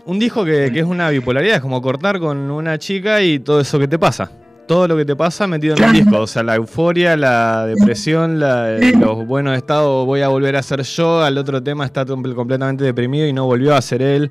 Un disco que, que es una bipolaridad, es como cortar con una chica y todo eso que te pasa. Todo lo que te pasa metido en un Claro. disco. O sea, la euforia, la depresión, la- eh, los buenos estados, voy a volver a ser yo. Al otro tema está comple- completamente deprimido y no volvió a ser él.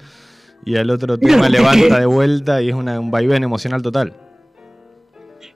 Y al otro tema levanta de vuelta y es una- un vaivén emocional total.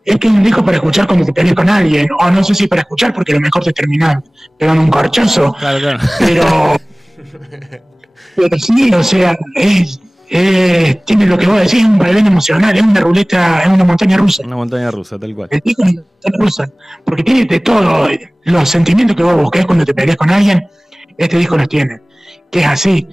Es que es un disco para escuchar cuando te peleas con alguien, o no sé si para escuchar porque a lo mejor te terminan pegando un corchazo, Claro, claro. pero, pero sí, o sea, es, es- tiene lo que vos decís, es un vaivén emocional, es una ruleta, es una montaña rusa. Una montaña rusa, tal cual. El disco es una montaña rusa, porque tiene de todo, los sentimientos que vos busques cuando te peleas con alguien, este disco los tiene, que es así.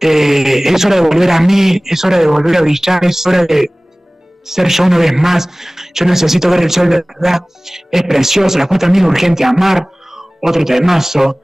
Eh, es hora de volver a mí, es hora de volver a brillar, es hora de ser yo una vez más. Yo necesito ver el sol de verdad. Es precioso. Después también urgente amar. Otro temazo.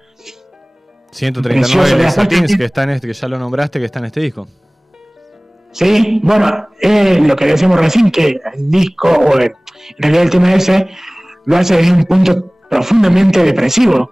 139 Precioso, de Satins, que está en este, que ya lo nombraste, que está en este disco. Sí, bueno, eh, lo que decíamos recién, que el disco, o el- en realidad el tema ese, lo hace desde un punto profundamente depresivo.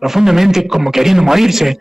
Profundamente como queriendo morirse.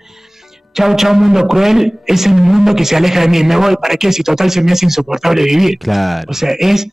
Chao, chao, mundo cruel. Es el mundo que se aleja de mí. Me voy. ¿Para qué? Si total se me hace insoportable vivir. Claro. O sea, es.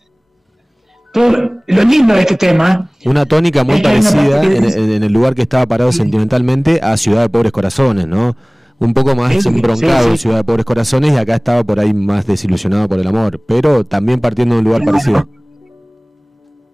Todo, lo lindo de este tema Una tónica muy parecida en el lugar que estaba parado sentimentalmente a Ciudad de Pobres Corazones, ¿no? Un poco más Sí, embroncado sí. Ciudad de Pobres Corazones y acá estaba por ahí más desilusionado por el amor, pero también partiendo de un lugar parecido.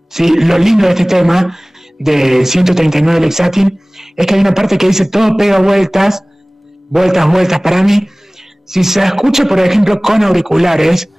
Sí, lo lindo de este tema de 139 Lexatin es que hay una parte que dice todo pega vueltas, vueltas, vueltas para mí. Si se escucha, por ejemplo, con auriculares,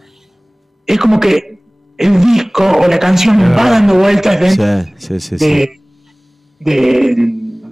es como que el disco o la canción va dando vueltas dentro Sí, sí, sí. sí. de, de-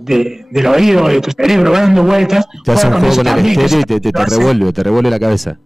de- del oído, de tu cerebro, va dando vueltas. Te hace un juego con el estéreo y te, revuelve, te revuelve la cabeza.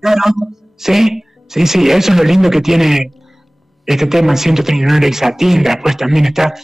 Claro, sí, sí, sí, eso es lo lindo que tiene este tema 139 Exatín, después también está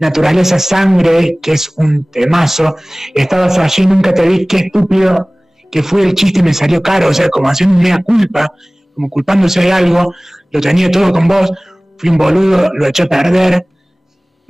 Naturaleza Sangre, que es un temazo, estabas allí, nunca te vi, qué estúpido que fue el chiste y me salió caro, o sea, como haciendo mea culpa, como culpándose de algo, lo tenía todo con vos, fui un boludo, lo eché a perder,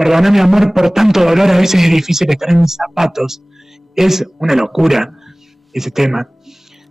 perdona mi amor por tanto dolor, a veces es difícil estar en mis zapatos, es una locura ese tema.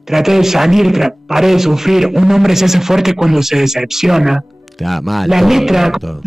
Traté de salir, tra- paré de sufrir. Un hombre se hace fuerte cuando se decepciona. Está mal. La todo, letra todo.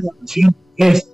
es,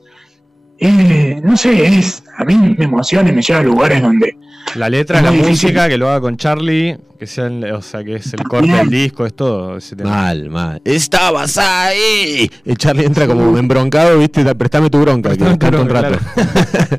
eh, no sé, es, a mí me emociona y me lleva a lugares donde, La letra, Es la difícil. música, que lo haga con Charlie, que sea el- o sea, que es el corte del disco, es todo ese tema. Mal, mal. ¡Estabas ahí! El Charlie entra como embroncado, ¿viste? Préstame tu bronca, que tu canta un bronca, rato.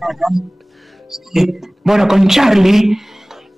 Sí. Bueno, con Charlie,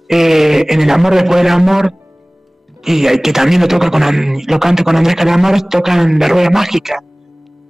eh, en El amor después del amor, y que también lo toca con lo canta con Andrés Calamaro, tocan La Rueda Mágica.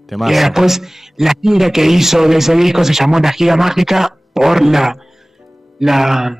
Temazo. Y después la gira que hizo de ese disco se llamó La Gira Mágica por la, la,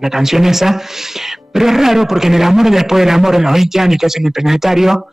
la canción esa. Pero es raro porque en El amor después del amor, en los 20 años que hace en el Planetario,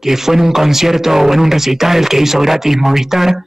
que fue en un concierto o en un recital que hizo gratis Movistar,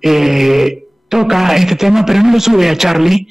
eh, toca este tema, pero no lo sube a Charlie,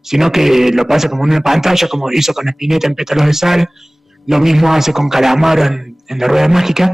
sino que lo pasa como en una pantalla, como hizo con Spinetta en Pétalos de Sal, lo mismo hace con Calamaro en, en La Rueda Mágica,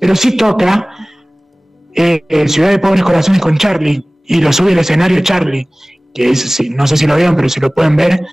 pero sí toca eh, eh, Ciudad de Pobres Corazones con Charlie, y lo sube al escenario Charlie, que es, sí, no sé si lo vieron, pero si lo pueden ver,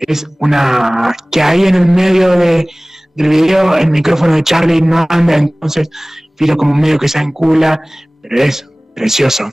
es una, que ahí en el medio de, del video el micrófono de Charlie no anda, entonces Filo como medio que se encula, pero es precioso,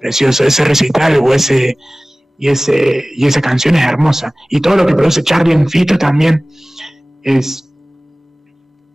precioso, ese recital o ese, y, ese, y esa canción es hermosa, y todo lo que produce Charlie en Fito también es,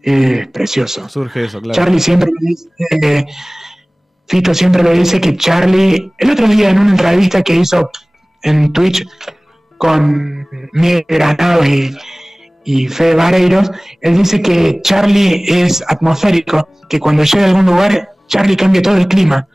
es precioso. Surge eso, claro. Charlie siempre dice, eh, Fito siempre lo dice que Charlie, el otro día en una entrevista que hizo en Twitch con Miguel Granado y, y Fede Vareiros, él dice que Charlie es atmosférico, que cuando llega a algún lugar, Charlie cambia todo el clima,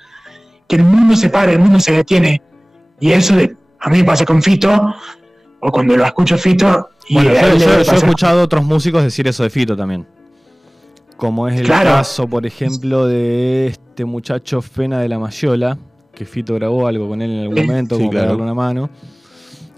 que el mundo se para, el mundo se detiene. Y eso a mí me pasa con Fito, o cuando lo escucho Fito, y Bueno, yo, yo- he escuchado a otros músicos decir eso de Fito también. Como es el Claro. caso, por ejemplo, de este muchacho Fena de la Mayola, que Fito grabó algo con él en algún momento, sí, como para claro. darle una mano.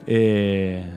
Eh,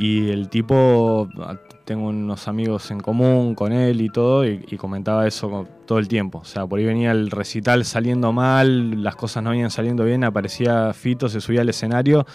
y el tipo, ah, tengo unos amigos en común con él y todo, y, y comentaba eso todo el tiempo. O sea, por ahí venía el recital saliendo mal, las cosas no venían saliendo bien, aparecía Fito, se subía al escenario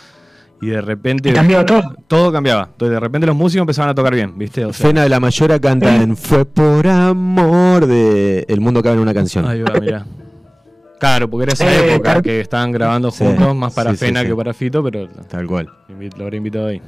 y de repente y cambió todo. todo cambiaba. Entonces, de repente los músicos empezaban a tocar bien, ¿viste? O sea, Fena de la Mayora canta en Fue por amor de El mundo cabe en una canción. Ahí va, mirá. Claro, porque era esa Eh, época que estaban grabando Sí. juntos, más para Sí, Fena sí. que para Fito, pero Tal cual. lo habré invitado ahí.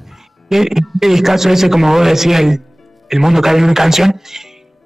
El, el caso ese, como vos decías, el, el mundo cabe en una canción.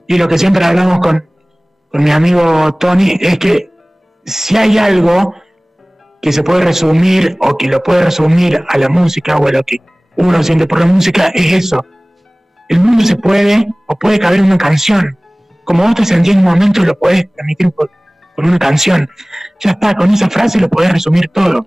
Y lo que siempre hablamos con, con mi amigo Tony es que si hay algo que se puede resumir o que lo puede resumir a la música o a lo que uno siente por la música, es eso. El mundo se puede o puede caber en una canción. Como vos te sentís en un momento, lo puedes transmitir por- con una canción. Ya está, con esa frase lo podés resumir todo.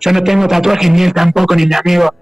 Yo no tengo tatuajes, ni él tampoco, ni mi amigo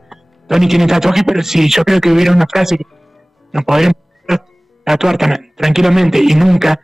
Tony tiene tatuajes, pero sí, yo creo que hubiera una frase que nos podríamos tatuar tranquilamente y nunca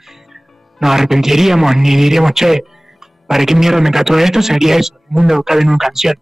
nos arrepentiríamos ni diríamos, che, ¿para qué mierda me tatué esto? Sería eso, el mundo cabe en una canción,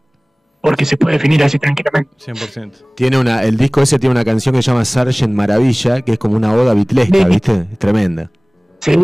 porque se puede definir así tranquilamente. 100%. Tiene una, el disco ese tiene una canción que se llama Sargent Maravilla, que es como una oda bitlesca, Sí. ¿viste? Es tremenda. Sí.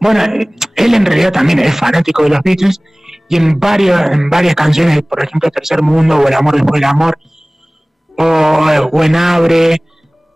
Bueno, él en realidad también es fanático de los Beatles y en varias, en varias canciones, por ejemplo, Tercer Mundo o El Amor Después del Amor o Buen Abre,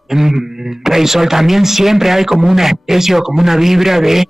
en Rey Sol también siempre hay como una especie o como una vibra de,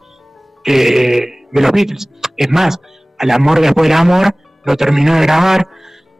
eh, de los Beatles. Es más, Al Amor Después del Amor lo terminó de grabar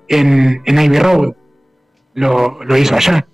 en, en Abbey Road, lo, lo hizo allá.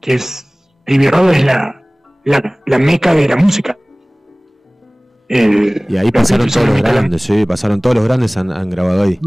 Que es, Abbey Road es la, la, la meca de la música. Y ahí pasaron todos los grandes, sí, pasaron todos los grandes, han, han grabado ahí.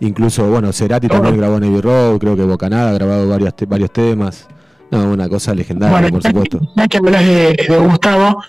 Incluso, bueno, Cerati Todo. también grabó en Abbey Road, creo que Bocanada ha grabado varios, te- varios temas. No, una cosa legendaria, Bueno, por supuesto. Ya que hablas de, de Gustavo,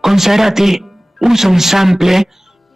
con Cerati usa un sample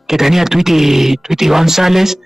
que tenía Tweety, Tweety González.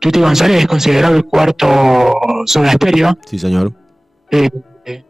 Tweety González es considerado el cuarto Soda. Sí, señor. eh, eh,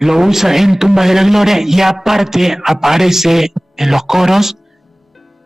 lo usa en Tumbas de la Gloria y aparte aparece en los coros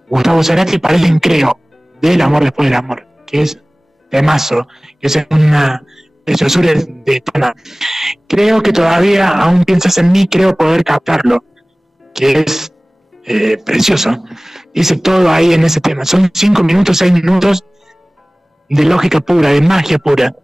Gustavo Cerati aparece en Creo, del amor después del amor, que es temazo, que es una preciosura de tema. Creo que todavía, aún piensas en mí, creo poder captarlo, que es eh, precioso. Dice todo ahí en ese tema. Son cinco minutos, seis minutos de lógica pura, de magia pura.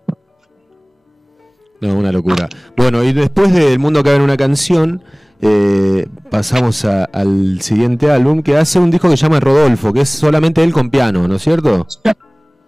No, una locura. Bueno, y después de El Mundo Cabe en una canción, eh, pasamos a- al siguiente álbum que hace un disco que se llama Rodolfo, que es solamente él con piano, ¿no es cierto?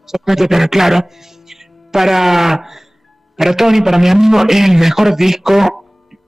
solamente tener claro, para, para Tony, para mi amigo, es el mejor disco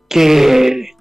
que,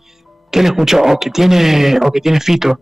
que él escuchó, o que tiene, o que tiene Fito.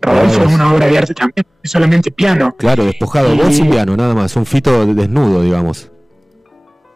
Rodolfo es una obra de arte también, es solamente piano. Claro, despojado, Y- voz y piano, nada más. Un fito desnudo, digamos.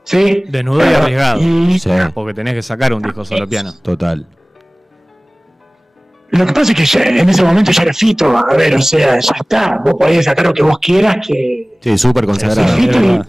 Sí. Desnudo y arriesgado. y Sí, Porque tenés que sacar un disco solo piano. total. lo que pasa es que ya- en ese momento ya era Fito, a ver, o sea, ya está, vos podés sacar lo que vos quieras, que Sí, súper consagrado. Sí, Es verdad,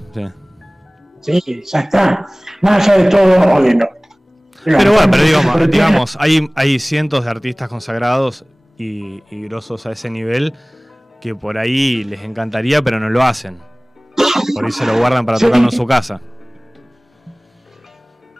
sí. sí, ya está. Más allá de todo, obvio no. Pero bueno, pero digamos, digamos hay, hay cientos de artistas consagrados y, y grosos a ese nivel que por ahí les encantaría, pero no lo hacen. Por ahí se lo guardan para Sí. tocarlo en su casa.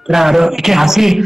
Claro, es que es así.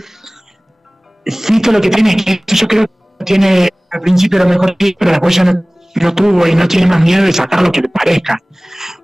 Fito lo que tiene es que yo creo que tiene al principio lo mejor que pero después ya no, no tuvo y no tiene más miedo de sacar lo que le parezca.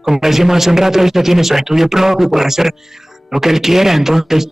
Como decíamos hace un rato, él ya tiene su estudio propio, puede hacer lo que él quiera, entonces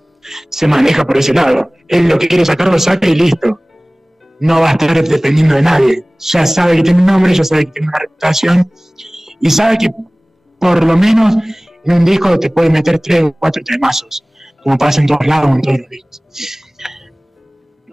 se maneja por ese lado. Él lo que quiere sacar lo saca y listo. No va a estar dependiendo de nadie. Ya sabe que tiene un nombre, ya sabe que tiene una reputación y sabe que por lo menos en un disco te puede meter tres o cuatro temazos como pasa en todos lados, en todos los discos.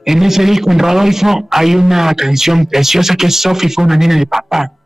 en ese disco, en Rodolfo, hay una canción preciosa que es Sophie fue una nena de papá.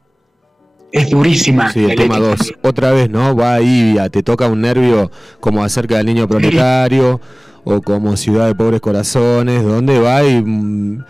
Es durísima. Sí, el tema letra 2. también. Otra vez, ¿no? Va ahí, a- te toca un nervio como acerca del niño proletario o como Ciudad de Pobres Corazones, donde va y mm,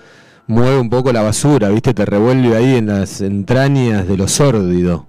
mueve un poco la basura, ¿viste? Te revuelve ahí en las entrañas de lo sórdido.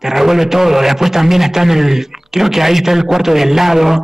te revuelve todo. Después también está en el, creo que ahí está el cuarto del lado.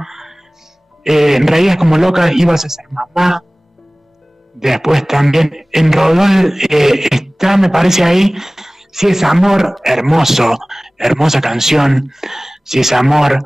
Eh, en realidad es como loca, ibas a ser mamá. Después también en Rodol eh, está, me parece ahí, si es amor, hermoso, hermosa canción. Si es amor,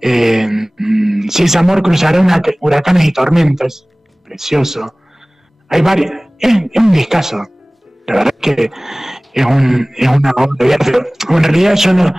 eh, mm, si es amor, cruzará huracanes y tormentas. Precioso. Hay varios, es, es un discazo. La verdad que es, un, es una obra arte. En realidad yo no...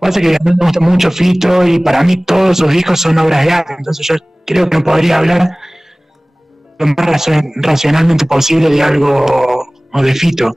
Pasa que a mí me gusta mucho Fito y para mí todos sus discos son obras de arte, entonces yo creo que no podría hablar lo más racionalmente posible de algo o de Fito,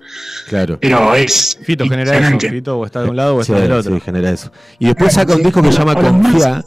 Claro. pero es Fito genera eso. Fito o está de un lado o Sí, está del otro. sí, genera eso. Y después Claro, saca un sí. disco que se llama Confía,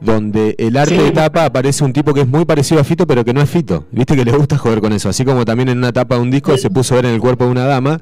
donde el arte Sí. de tapa aparece un tipo que es muy parecido a Fito, pero que no es Fito. Viste que le gusta joder con eso. Así como también en una tapa de un disco se puso a ver en el cuerpo de una dama,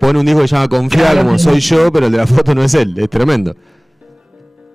pone un disco que se llama Confía, Claro, como sí. soy yo, pero el de la foto no es él. Es tremendo.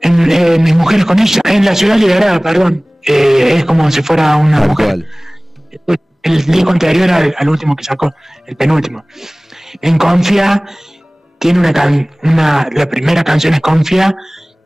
En, eh, Mis mujeres con ella, en La Ciudad Liberada, perdón, eh, es como si fuera una Tal mujer. cual. El disco anterior al, al último que sacó, el penúltimo. En Confía tiene una, can- una la primera canción es Confía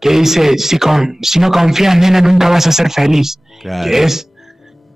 que dice si con si no confías nena nunca vas a ser feliz. Claro. Que es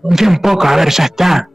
confía un poco, a ver, ya está.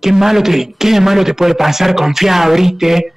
¿Qué malo te qué de malo te puede pasar? Confía, abriste.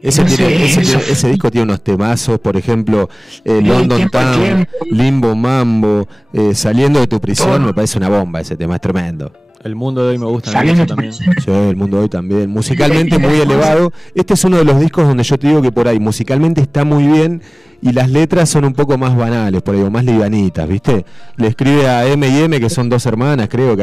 Ese, No tiene- sé, ese, eso- tiene- ese disco tiene unos temazos, por ejemplo, eh, London Town. Limbo Mambo, eh, Saliendo de tu prisión, Todo. me parece una bomba ese tema, es tremendo. El mundo de hoy me gusta Saliendo mucho también. Sí, el mundo hoy también. Musicalmente muy elevado. Este es uno de los discos donde yo te digo que por ahí musicalmente está muy bien y las letras son un poco más banales, por ahí, o más livianitas, ¿viste? Le escribe a M y M, que son dos hermanas, creo, que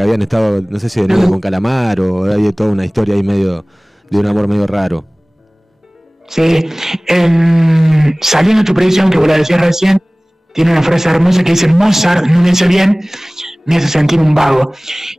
habían estado, no sé si de nuevo con Calamar o hay toda una historia ahí medio de un amor medio raro. Sí. En Saliendo de tu prisión, que vos la decías recién, tiene una frase hermosa que dice Mozart no me hace bien, me hace sentir un vago.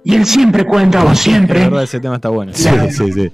Y él siempre cuenta, o La siempre, verdad, ese tema está bueno. Sí, Claro. sí, sí.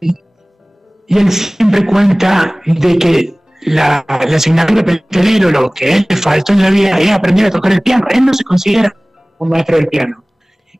y él siempre cuenta de que la, la asignatura pendiente o lo que él le faltó en la vida es aprender a tocar el piano. Él no se considera un maestro del piano.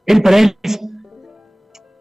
Él para él es,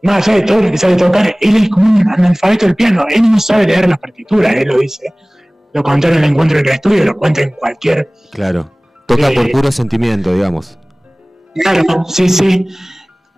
más allá de todo lo que sabe tocar, él es como un analfabeto del piano. Él no sabe leer las partituras, él lo dice. Lo contó en el encuentro del estudio, lo cuenta en cualquier Claro. Toca Eh, por puro sentimiento, digamos. Claro, sí, sí.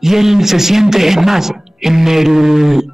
Y él se siente, es más, en el.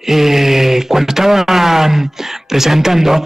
eh, cuando estaban presentando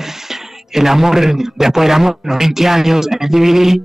El amor después del amor, los 20 años, en el DVD,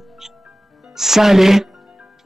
sale,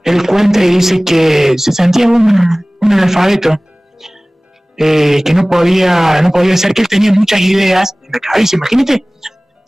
él cuenta y dice que se sentía un, un analfabeto, eh, que no podía, no podía ser, que él tenía muchas ideas en la cabeza. Imagínate,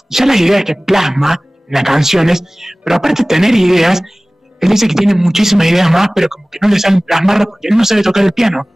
ya las ideas que plasma en las canciones, pero aparte de tener ideas, él dice que tiene muchísimas ideas más, pero como que no le salen plasmarlas porque él no sabe tocar el piano,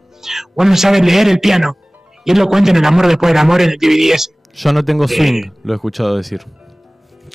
o él no sabe leer el piano. Y él lo cuenta en El amor después del amor en el DVD ese. Yo no tengo swing, Eh. lo he escuchado decir.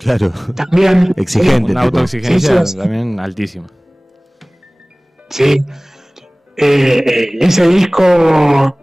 Claro. También. Exigente. Una autoexigencia Sí, sí. también altísima. Sí. Eh, ese disco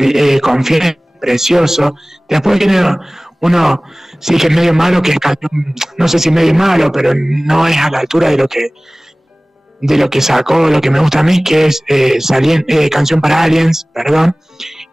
eh, precioso. Después viene uno, sí que es medio malo, que es no sé si medio malo, pero no es a la altura de lo que de lo que sacó, lo que me gusta a mí, que es eh, eh, Canción para Aliens, perdón.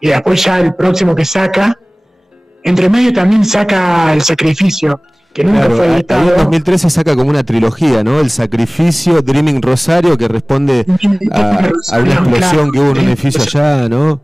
Y después ya el próximo que saca, entre medio también saca El Sacrificio, que nunca Claro, fue ahí en editado. 2013 saca como una trilogía, ¿no? El sacrificio, Dreaming Rosario, que responde a, a una explosión que hubo en un edificio allá, ¿no?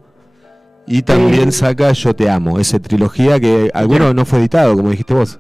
Y también saca Yo te amo, esa trilogía que alguno no fue editado, como dijiste vos.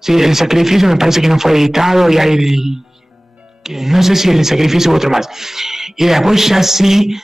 Sí, el sacrificio me parece que no fue editado y hay. que no sé si el sacrificio u otro más. Y después ya sí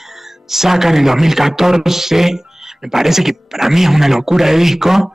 sacan en 2014, me parece que para mí es una locura de disco,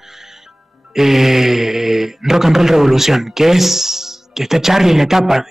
eh, Rock and Roll Revolución, que es. que está Charlie en la tapa,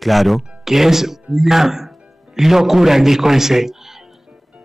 Claro. que es una locura el disco ese.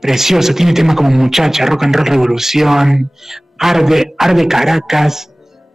Precioso, tiene temas como Muchacha, Rock and Roll Revolución, Arde, Arde Caracas,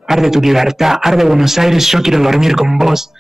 Arde tu libertad, Arde Buenos Aires, Yo quiero dormir con vos.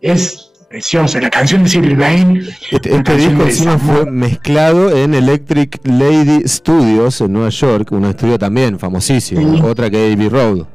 Es precioso. La canción de Civil Vane. Este, este disco encima fue mezclado en Electric Lady Studios en Nueva York, un estudio también famosísimo, otra que Abbey Road.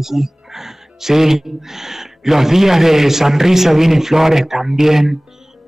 Sí, sí. Los días de Sonrisa, Vini Flores también,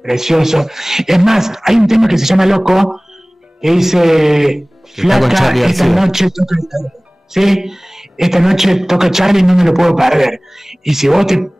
precioso. Es más, hay un tema que se llama Loco, que dice, Flaca, esta noche toca... Sí, esta noche toca Charlie y no me lo puedo perder. Y si vos te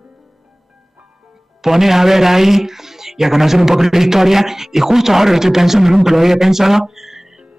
pones a ver ahí y a conocer un poco la historia, y justo ahora lo estoy pensando, nunca lo había pensado,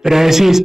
pero decís,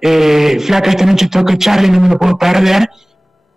eh, flaca, esta noche toca Charlie, no me lo puedo perder,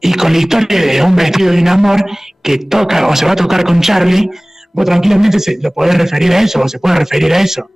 y con la historia de un vestido de un amor que toca o se va a tocar con Charlie, vos tranquilamente se, lo podés referir a eso, o se puede referir a eso.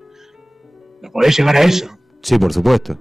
Lo podés llevar a eso. Sí, por supuesto.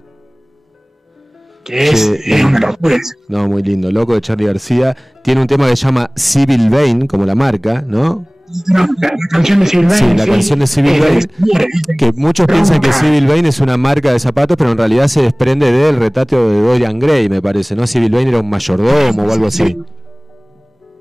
Que es, una locura. No, muy lindo. Loco de Charlie García. Tiene un tema que se llama Civil Vane, como la marca, ¿no? la, canción de Civil Vane. Sí, la canción de Civil Vane. Que muchos piensan que Civil Vane es una marca de zapatos, pero en realidad se desprende del retrato de Dorian Gray, me parece, ¿no? Civil Vane era un mayordomo o algo así.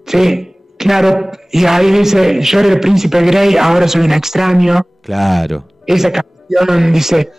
Sí, claro. Y ahí dice: Yo era el príncipe Gray, ahora soy un extraño. Claro. Esa canción dice: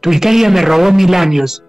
Tu historia me robó mil años.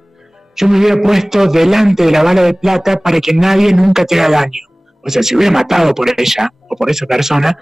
Yo me hubiera puesto delante de la bala de plata para que nadie nunca te haga daño o sea, se hubiera matado por ella o por esa persona.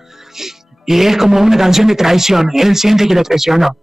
Y es como una canción de traición. Él siente que lo traicionó.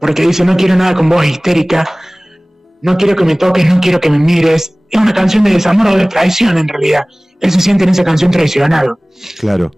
Porque dice, no quiero nada con voz histérica, no quiero que me toques, no quiero que me mires. Es una canción de desamor o de traición en realidad. Él se siente en esa canción traicionado. Claro.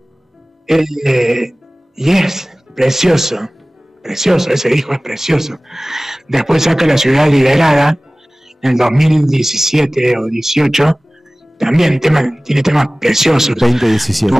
Eh, y es precioso, precioso, ese disco es precioso. Después saca La Ciudad Liberada en el 2017 o 18 también tiene temas preciosos. 2017,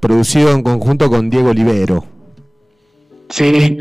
producido en conjunto con Diego Olivero. Sí,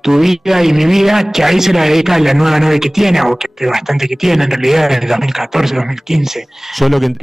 tu vida y mi vida, que ahí se la dedica a la nueva novia que tiene, o que, bastante que tiene, en realidad desde 2014, 2015. Yo lo que,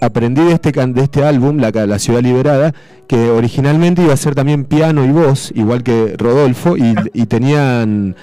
aprendí de este, de este álbum, la, la Ciudad Liberada, que originalmente iba a ser también piano y voz, igual que Rodolfo, y, y tenían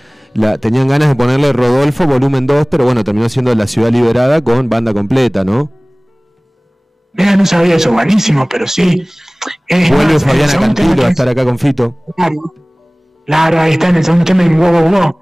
tenían ganas de ponerle Rodolfo volumen 2, pero bueno, terminó siendo La Ciudad Liberada con banda completa, ¿no? Mira, no sabía eso, buenísimo, pero sí. Vuelve Fabiana Cantilo a estar acá con Fito. Claro, ahí está en el segundo tema en Wow Wow Wow.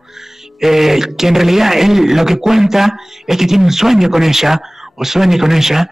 Eh, que en realidad él lo que cuenta es que tiene un sueño con ella, o sueña con ella,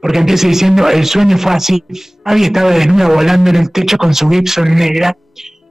porque empieza diciendo, el sueño fue así, Fabi estaba desnuda volando en el techo con su Gibson negra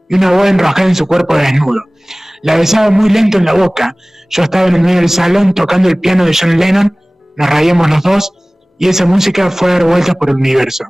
y una boa enroscada en su cuerpo desnudo. La besaba muy lento en la boca. Yo estaba en el medio del salón tocando el piano de John Lennon, nos reíamos los dos y esa música fue a dar vueltas por el universo.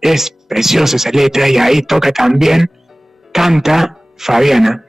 Es preciosa esa letra y ahí toca también, canta Fabiana.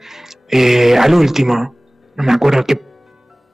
Eh, al último, no me acuerdo qué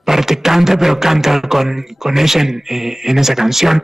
parte canta, pero canta con, ella eh, en, esa canción.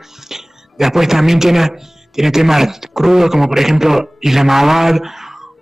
Después también tiene, tiene temas crudos como por ejemplo Islamabad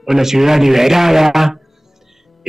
o La Ciudad Liberada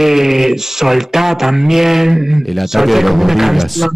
eh, Soltá también. El ataque de los gorilas.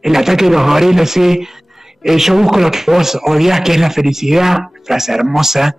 El ataque de los gorilas, sí. Eh, yo busco lo que vos odias, que es la felicidad, frase hermosa.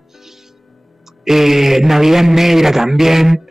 Eh, Navidad Negra también.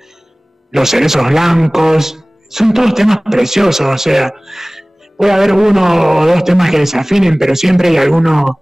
Los cerezos blancos. Son todos temas preciosos, o sea, puede haber uno o dos temas que desafinen, pero siempre hay alguno,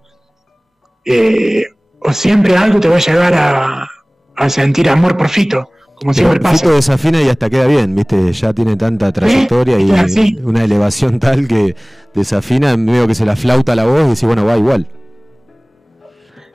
eh, o siempre algo te va a llegar a, a sentir amor por Fito. Como siempre pasa. Fito desafina y hasta queda bien, ¿viste? Ya tiene tanta trayectoria y una elevación tal que desafina, medio que se la flauta la voz y dice, bueno, va igual.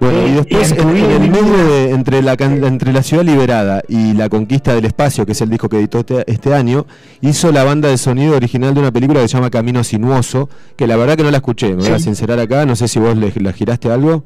Bueno, y después, en, el medio de, entre, la, entre La Ciudad Liberada y La Conquista del Espacio, que es el disco que editó este, este, año, hizo la banda de sonido original de una película que se llama Camino Sinuoso, que la verdad que no la escuché, me voy a sincerar acá, no sé si vos le, la giraste algo.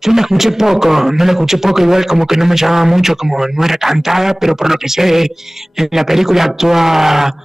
Yo la escuché poco, no la escuché poco, igual como que no me llamaba mucho, como no era cantada, pero por lo que sé, en la película actúa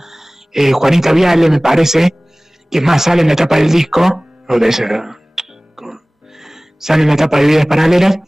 eh, Juanita Viale, me parece, que más sale en la etapa del disco, o de ese, sale en la etapa de Vidas Paralelas,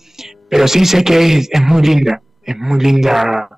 pero sí sé que es, muy linda, es muy linda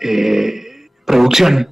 eh, producción.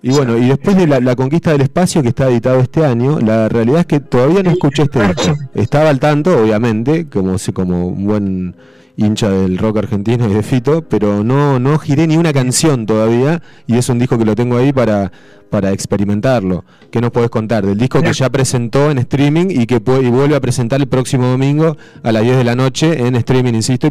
Y bueno, y después de la, conquista del espacio que está editado este año, la realidad es que todavía no escuché este disco. Estaba al tanto, obviamente, como, como un buen hincha del rock argentino y de Fito, pero no, no giré ni una canción todavía y es un disco que lo tengo ahí para, para experimentarlo. ¿Qué nos podés contar? Del disco que ya presentó en streaming y que y vuelve a presentar el próximo domingo a las 10 de la noche en streaming, insisto, y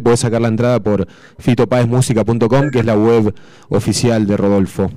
podés sacar la entrada por fitopaesmusica.com, que es la web oficial de Rodolfo.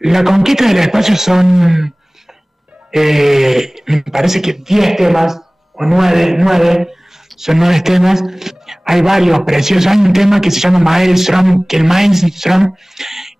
La conquista del espacio son, eh, me parece que 10 temas, o 9, 9 son nueve temas. Hay varios preciosos. Hay un tema que se llama Maelstrom, que el Maelstrom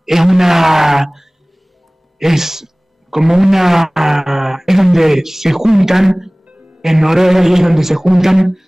es una. es como una. es donde se juntan en Noruega y es donde se juntan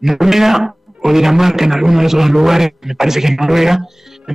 Noruega o Dinamarca en alguno de esos lugares, me parece que es Noruega,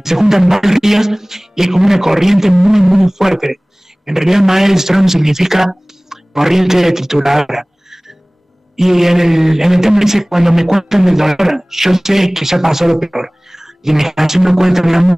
se juntan varios ríos y es como una corriente muy, muy fuerte. En realidad, Maelstrom significa corriente tituladora. Y en el, en el tema dice, cuando me cuentan del dolor, yo sé que ya pasó lo peor. Y mi canción no cuenta mi amor,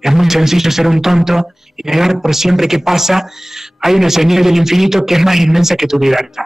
es muy sencillo ser un tonto y negar por siempre que pasa. Hay una señal del infinito que es más inmensa que tu libertad.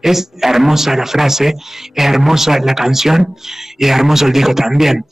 Es hermosa la frase, es hermosa la canción y es hermoso el disco también.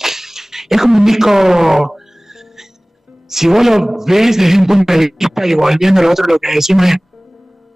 Es como un disco, si vos lo ves desde un punto de vista y volviendo a lo otro, lo que decimos es,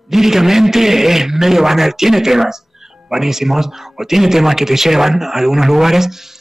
líricamente es medio banal, tiene temas buenísimos, o tiene temas que te llevan a algunos lugares,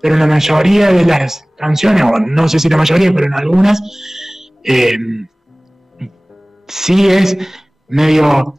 pero en la mayoría de las canciones, o no sé si la mayoría, pero en algunas, eh, sí es medio,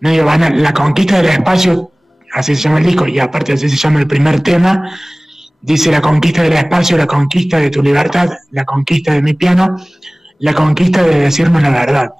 medio banal. La conquista del espacio, así se llama el disco, y aparte así se llama el primer tema, dice la conquista del espacio, la conquista de tu libertad, la conquista de mi piano, la conquista de decirnos la verdad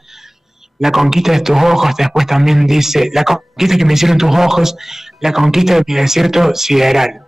la conquista de tus ojos, después también dice, la conquista que me hicieron tus ojos, la conquista de mi desierto sideral.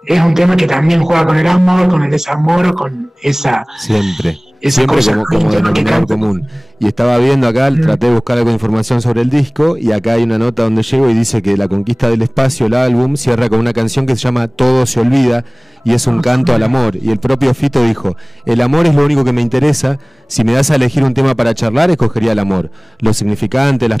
Es un tema que también juega con el amor, con el desamor, con esa... Siempre. Siempre como, como denominador común. Y estaba viendo acá, traté de buscar algo de información sobre el disco, y acá hay una nota donde llego y dice que La Conquista del Espacio, el álbum, cierra con una canción que se llama Todo se olvida, y es un canto al amor. Y el propio Fito dijo, el amor es lo único que me interesa, si me das a elegir un tema para charlar, escogería el amor. Los significantes, las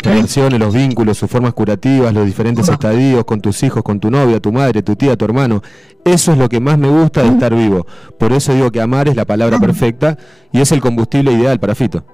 perversiones, los vínculos, sus formas curativas, los diferentes estadios con tus hijos, con tu novia, tu madre, tu tía, tu hermano. Eso es lo que más me gusta de estar vivo. Por eso digo que amar es la palabra perfecta y es el combustible ideal para Fito.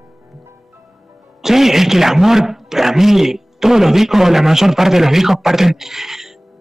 Sí, es que el amor, para mí, todos los discos, la mayor parte de los discos parten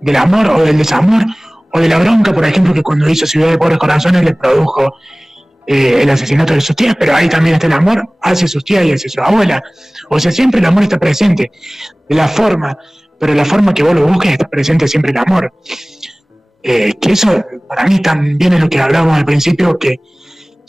del amor o del desamor o de la bronca, por ejemplo, que cuando hizo Ciudad de Pobres Corazones le produjo eh, el asesinato de sus tías, pero ahí también está el amor hacia sus tías y hacia su abuela. O sea, siempre el amor está presente, de la forma, pero la forma que vos lo busques está presente siempre el amor. Eh, que eso para mí también es lo que hablábamos al principio, que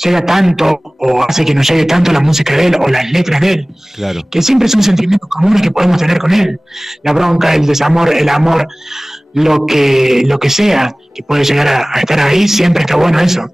llega tanto o hace que nos llegue tanto la música de él o las letras de él, claro. que siempre son sentimientos comunes que podemos tener con él. La bronca, el desamor, el amor, lo que, lo que sea que puede llegar a, estar ahí, siempre está bueno eso.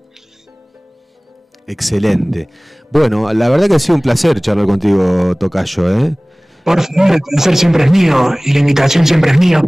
Excelente. Bueno, la verdad que ha sido un placer charlar contigo, Tocayo, ¿eh? Por favor, el placer siempre es mío y la invitación siempre es mío.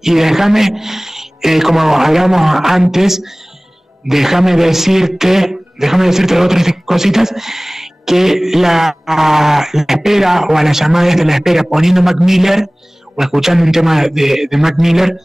Y déjame, eh, como hablamos antes, déjame decirte, déjame decirte otras cositas, que la, espera o a las llamadas de la espera poniendo Mac Miller o escuchando un tema de, Mac Miller,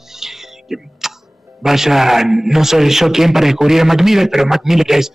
vaya, no soy yo quien para descubrir a Mac Miller, pero Mac Miller es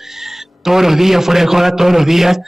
todos los días, fuera de joda, todos los días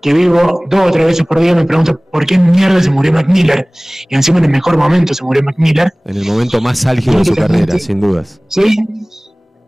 que vivo dos o tres veces por día me pregunto por qué mierda se murió Mac Miller y encima en el mejor momento se murió Mac Miller. En el momento más álgido de su carrera, sin dudas. Sí,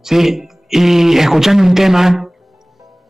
sí, y escuchando un tema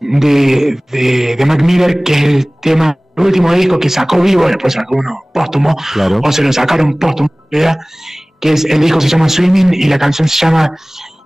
de, de, Mac Miller, que es el tema, el último disco que sacó vivo, después sacó uno póstumo, o se lo sacaron póstumo, que es el disco se llama Swimming y la canción se llama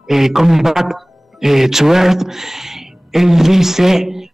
eh, Coming Back eh, to Earth. Él dice,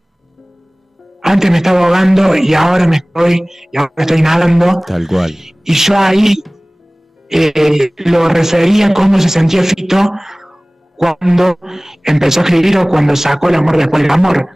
antes me estaba ahogando y ahora me estoy, y ahora estoy nadando. Tal cual. Y yo ahí eh, lo refería cómo se sentía Fito cuando empezó a escribir o cuando sacó el amor después del amor.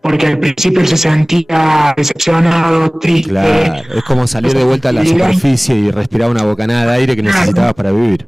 Porque al principio él se sentía decepcionado, triste. Claro, es como salir de vuelta a la superficie y respirar una bocanada de aire que necesitabas para vivir.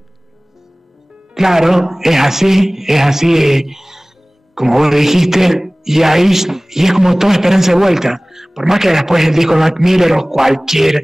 Claro, es así, es así, como vos dijiste, y ahí y es como toda esperanza de vuelta. Por más que después el disco de Mac Miller o cualquier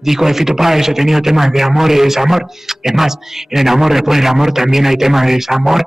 disco de Fito Páez haya tenido temas de amor y desamor, es más, en el amor después del amor también hay temas de desamor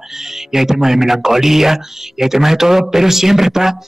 y hay temas de melancolía y hay temas de todo, pero siempre está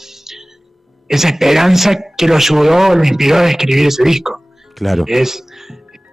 esa esperanza que lo ayudó, lo inspiró a escribir ese disco. Claro. Es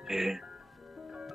eh,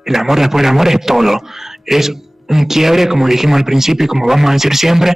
el amor después del amor es todo. Es un quiebre, como dijimos al principio y como vamos a decir siempre,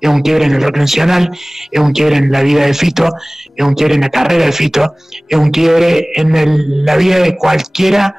es un quiebre en el rock nacional, es un quiebre en la vida de Fito, es un quiebre en la carrera de Fito, es un quiebre en el- la vida de cualquiera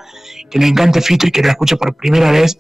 que le encante Fito y que lo escuche por primera vez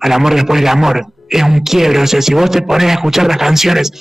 al amor después del amor. Es un quiebre, o sea, si vos te pones a escuchar las canciones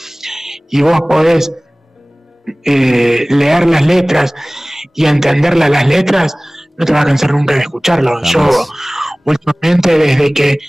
y vos podés eh, leer las letras y entenderlas las letras, no te vas a cansar nunca de escucharlo. Yo últimamente desde que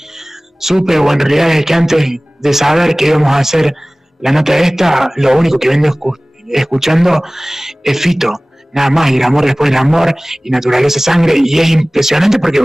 supe, o en realidad desde que antes de saber que íbamos a hacer la nota esta, lo único que vengo escu- escuchando es Fito. Nada más, y el amor después del amor, y naturaleza sangre, y es impresionante porque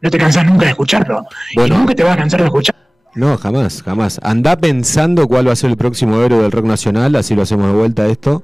no te cansas nunca de escucharlo. Bueno. Y nunca te vas a cansar de escuchar. No, jamás, jamás. Anda pensando cuál va a ser el próximo héroe del rock nacional, así lo hacemos de vuelta esto.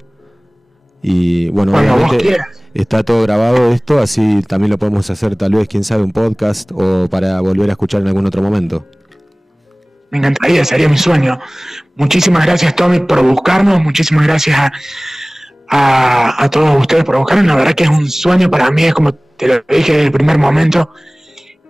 Y bueno, Cuando obviamente está todo grabado esto, así también lo podemos hacer tal vez, quién sabe, un podcast o para volver a escuchar en algún otro momento. Me encantaría, sería mi sueño. Muchísimas gracias, Tommy, por buscarnos. Muchísimas gracias a, a, todos ustedes por buscarnos. La verdad que es un sueño para mí, es como te lo dije desde el primer momento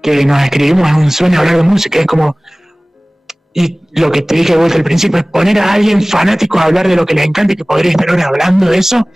que nos escribimos, es un sueño hablar de música. Es como, y lo que te dije de vuelta al principio, es poner a alguien fanático a hablar de lo que le encanta y que podría estar hablando de eso.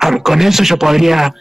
Ah, Con eso yo podría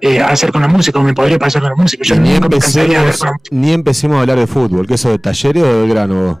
eh, hacer con la música, o me podría pasar con la música. Yo ni, nunca me cansaría de hablar empecemos, con la ni empecemos a hablar de fútbol, que eso de talleres o del grano, vos?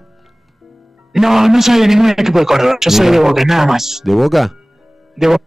No, no soy de ningún equipo de Córdoba, yo soy de Boca, nada más. ¿De boca? De, Bo-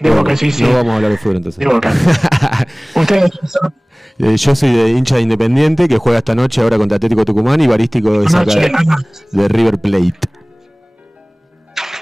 de No, Boca, sí, sí. No vamos a hablar de fútbol entonces. De Boca. Ustedes son Eh, yo soy de hincha de Independiente que juega esta noche ahora contra Atlético Tucumán y Barístico acá de, ah, de River Plate.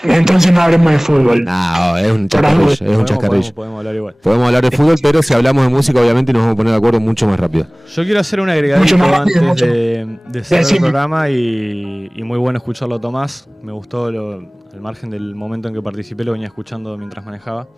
Entonces no hablemos de fútbol. No, es un chascarrillo, algo. es un Podemos, chascarrillo. podemos- podemos hablar igual. Podemos hablar de fútbol, pero si hablamos de música, obviamente nos vamos a poner de acuerdo mucho más rápido. Yo quiero hacer un agregadito Mucho más rápido, antes mucho- de, de cerrar el programa y, y muy bueno escucharlo a Tomás. Me gustó lo- al margen del momento en que participé, lo venía escuchando mientras manejaba.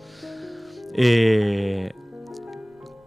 Eh,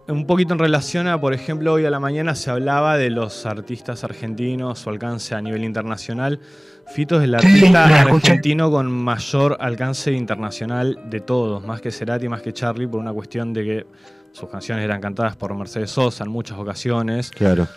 un poquito en relación a, por ejemplo, hoy a la mañana se hablaba de los artistas argentinos, su alcance a nivel internacional. Fito es el artista argentino con mayor alcance internacional de todos, más que Cerati, más que Charlie, por una cuestión de que sus canciones eran cantadas por Mercedes Sosa en muchas ocasiones Claro.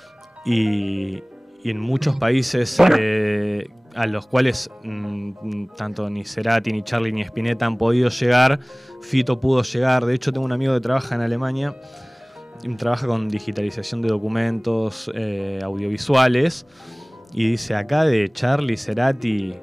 y, y en muchos países eh, a los cuales mm, tanto ni Cerati, ni Charlie, ni Spinetta han podido llegar, Fito pudo llegar. De hecho, tengo un amigo que trabaja en Alemania, trabaja con digitalización de documentos eh, audiovisuales, y dice, acá de Charlie, Cerati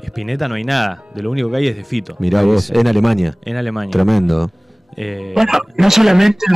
y Spinetta no hay nada, de lo único que hay es de Fito. Mirá vos, dice. en Alemania. En Alemania. Tremendo. Eh, Bueno, no solamente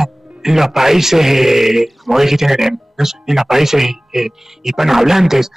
en los, países, eh, como dijiste, en, en los países eh, hispanohablantes,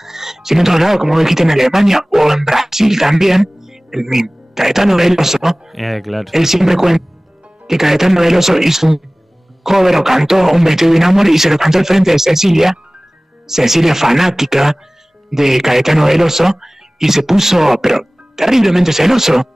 sino en otros lados, como dijiste, en Alemania o en Brasil también. El, mi- Caetano Veloso, eh, claro. él siempre cuenta que Caetano Veloso hizo un cover o cantó un vestido de un amor y se lo cantó al frente de Cecilia, Cecilia fanática de Caetano Veloso, y se puso, pero terriblemente celoso,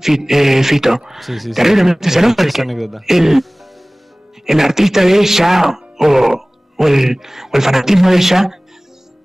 Fi- eh, Fito, Sí, sí, sí. terriblemente celoso, el, el artista de ella o, o el, o el fanatismo de ella,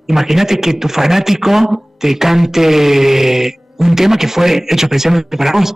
imagínate que tu fanático te cante un tema que fue hecho especialmente para vos.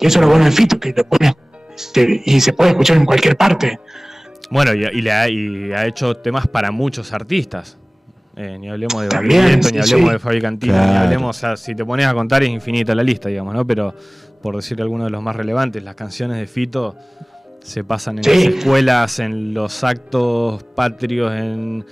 Y eso es lo bueno de Fito, que lo pones este, y se puede escuchar en cualquier parte. Bueno, y, y le ha, y ha hecho temas para muchos artistas. Eh, ni hablemos de También, ni hablemos sí. de Fabi Cantilo, ni hablemos, o sea, si te pones a contar es infinita la lista, digamos, ¿no? Pero por decir algunos de los más relevantes, las canciones de Fito se pasan en Sí. las escuelas, en los actos patrios, en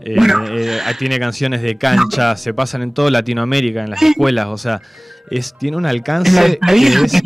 eh, eh, tiene canciones de cancha, se pasan en toda Latinoamérica, en las escuelas, o sea, es, tiene un En la alcance que es, eh,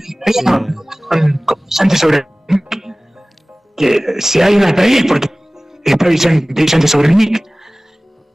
sobre que si hay una estadía es porque está brillante sobre el mic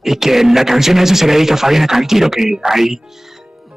y que la canción a eso se le dedica a Fabiana Cantilo, que ahí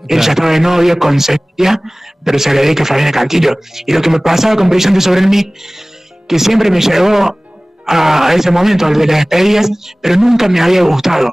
él ya estaba de novio con Cecilia, pero se le dedica a Fabiana Cantilo. Y lo que me pasaba con Brillante sobre el mic, que siempre me llegó a, ese momento, al de las despedidas, pero nunca me había gustado.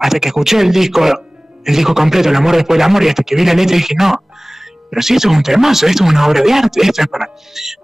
Hasta que escuché el disco el disco completo, El amor después del amor, y hasta que vi la letra dije, no, pero sí, esto es un temazo, esto es una obra de arte, esto es para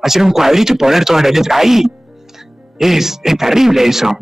hacer un cuadrito y poner toda la letra ahí. Es, es terrible eso.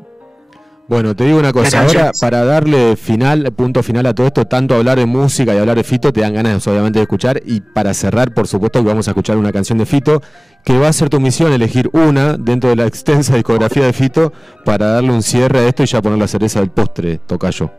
Bueno, te digo una cosa, ahora para darle final, punto final a todo esto, tanto hablar de música y hablar de Fito, te dan ganas obviamente de escuchar y para cerrar, por supuesto, que vamos a escuchar una canción de Fito, que va a ser tu misión elegir una dentro de la extensa discografía de Fito para darle un cierre a esto y ya poner la cereza del postre, tocayo.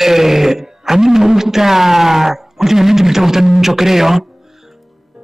Eh, a mí me gusta, últimamente me está gustando mucho, creo,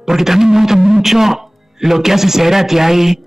porque también me gusta mucho lo que hace Cerati ahí.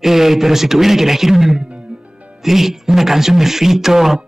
Eh, pero si tuviera que elegir un, dis- una canción de Fito,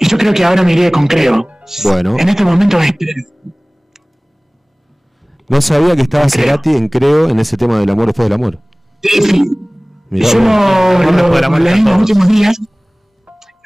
y yo creo que ahora me iría con Creo. Bueno. En este momento es No sabía que estaba. Cerati en Creo en ese tema del amor después del amor. Sí, Mirá yo vos. lo, lo- leí en los últimos días.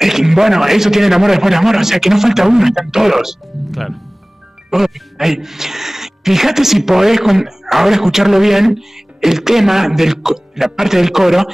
Es que, bueno, eso tiene el amor después del amor, o sea que no falta uno, están todos. Claro. todos ahí. Fíjate si podés con, ahora escucharlo bien, el tema, del, co- la parte del coro,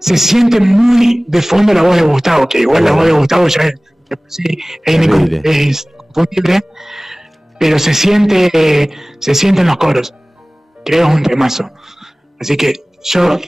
se siente muy de fondo la voz de Gustavo, que igual la voz de Gustavo ya es, sí, es, inconfundible, pero se siente, se siente en los coros. Creo es un temazo. Así que yo,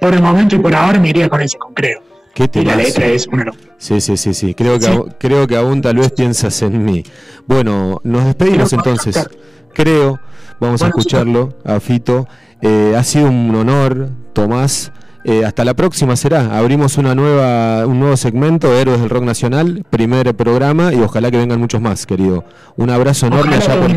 por el momento y por ahora, me iría con ese, con Creo. Qué Y la letra es una locura. Sí, sí, sí, sí. Creo que, Sí. aún- creo que aún tal vez piensas en mí. Bueno, nos despedimos entonces. Creo, vamos a escucharlo a Fito. Eh, ha sido un honor, Tomás. Eh, hasta la próxima será. Abrimos una nueva, un nuevo segmento, Héroes del Rock Nacional, primer programa y ojalá que vengan muchos más, querido. Un abrazo enorme Ojalá allá por.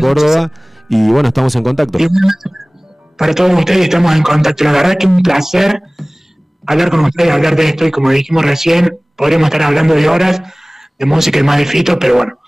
Córdoba y bueno, estamos en contacto. Para todos ustedes estamos en contacto. La verdad que un placer hablar con ustedes, hablar de esto y como dijimos recién, podríamos estar hablando de horas de música y más de Fito, pero bueno,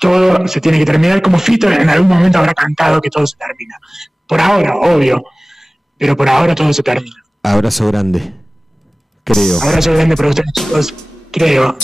todo se tiene que terminar como Fito en algún momento habrá cantado que todo se termina. Por ahora, obvio, pero por ahora todo se termina. Abrazo grande. Creo. Abrazo grande para ustedes chicos, creo.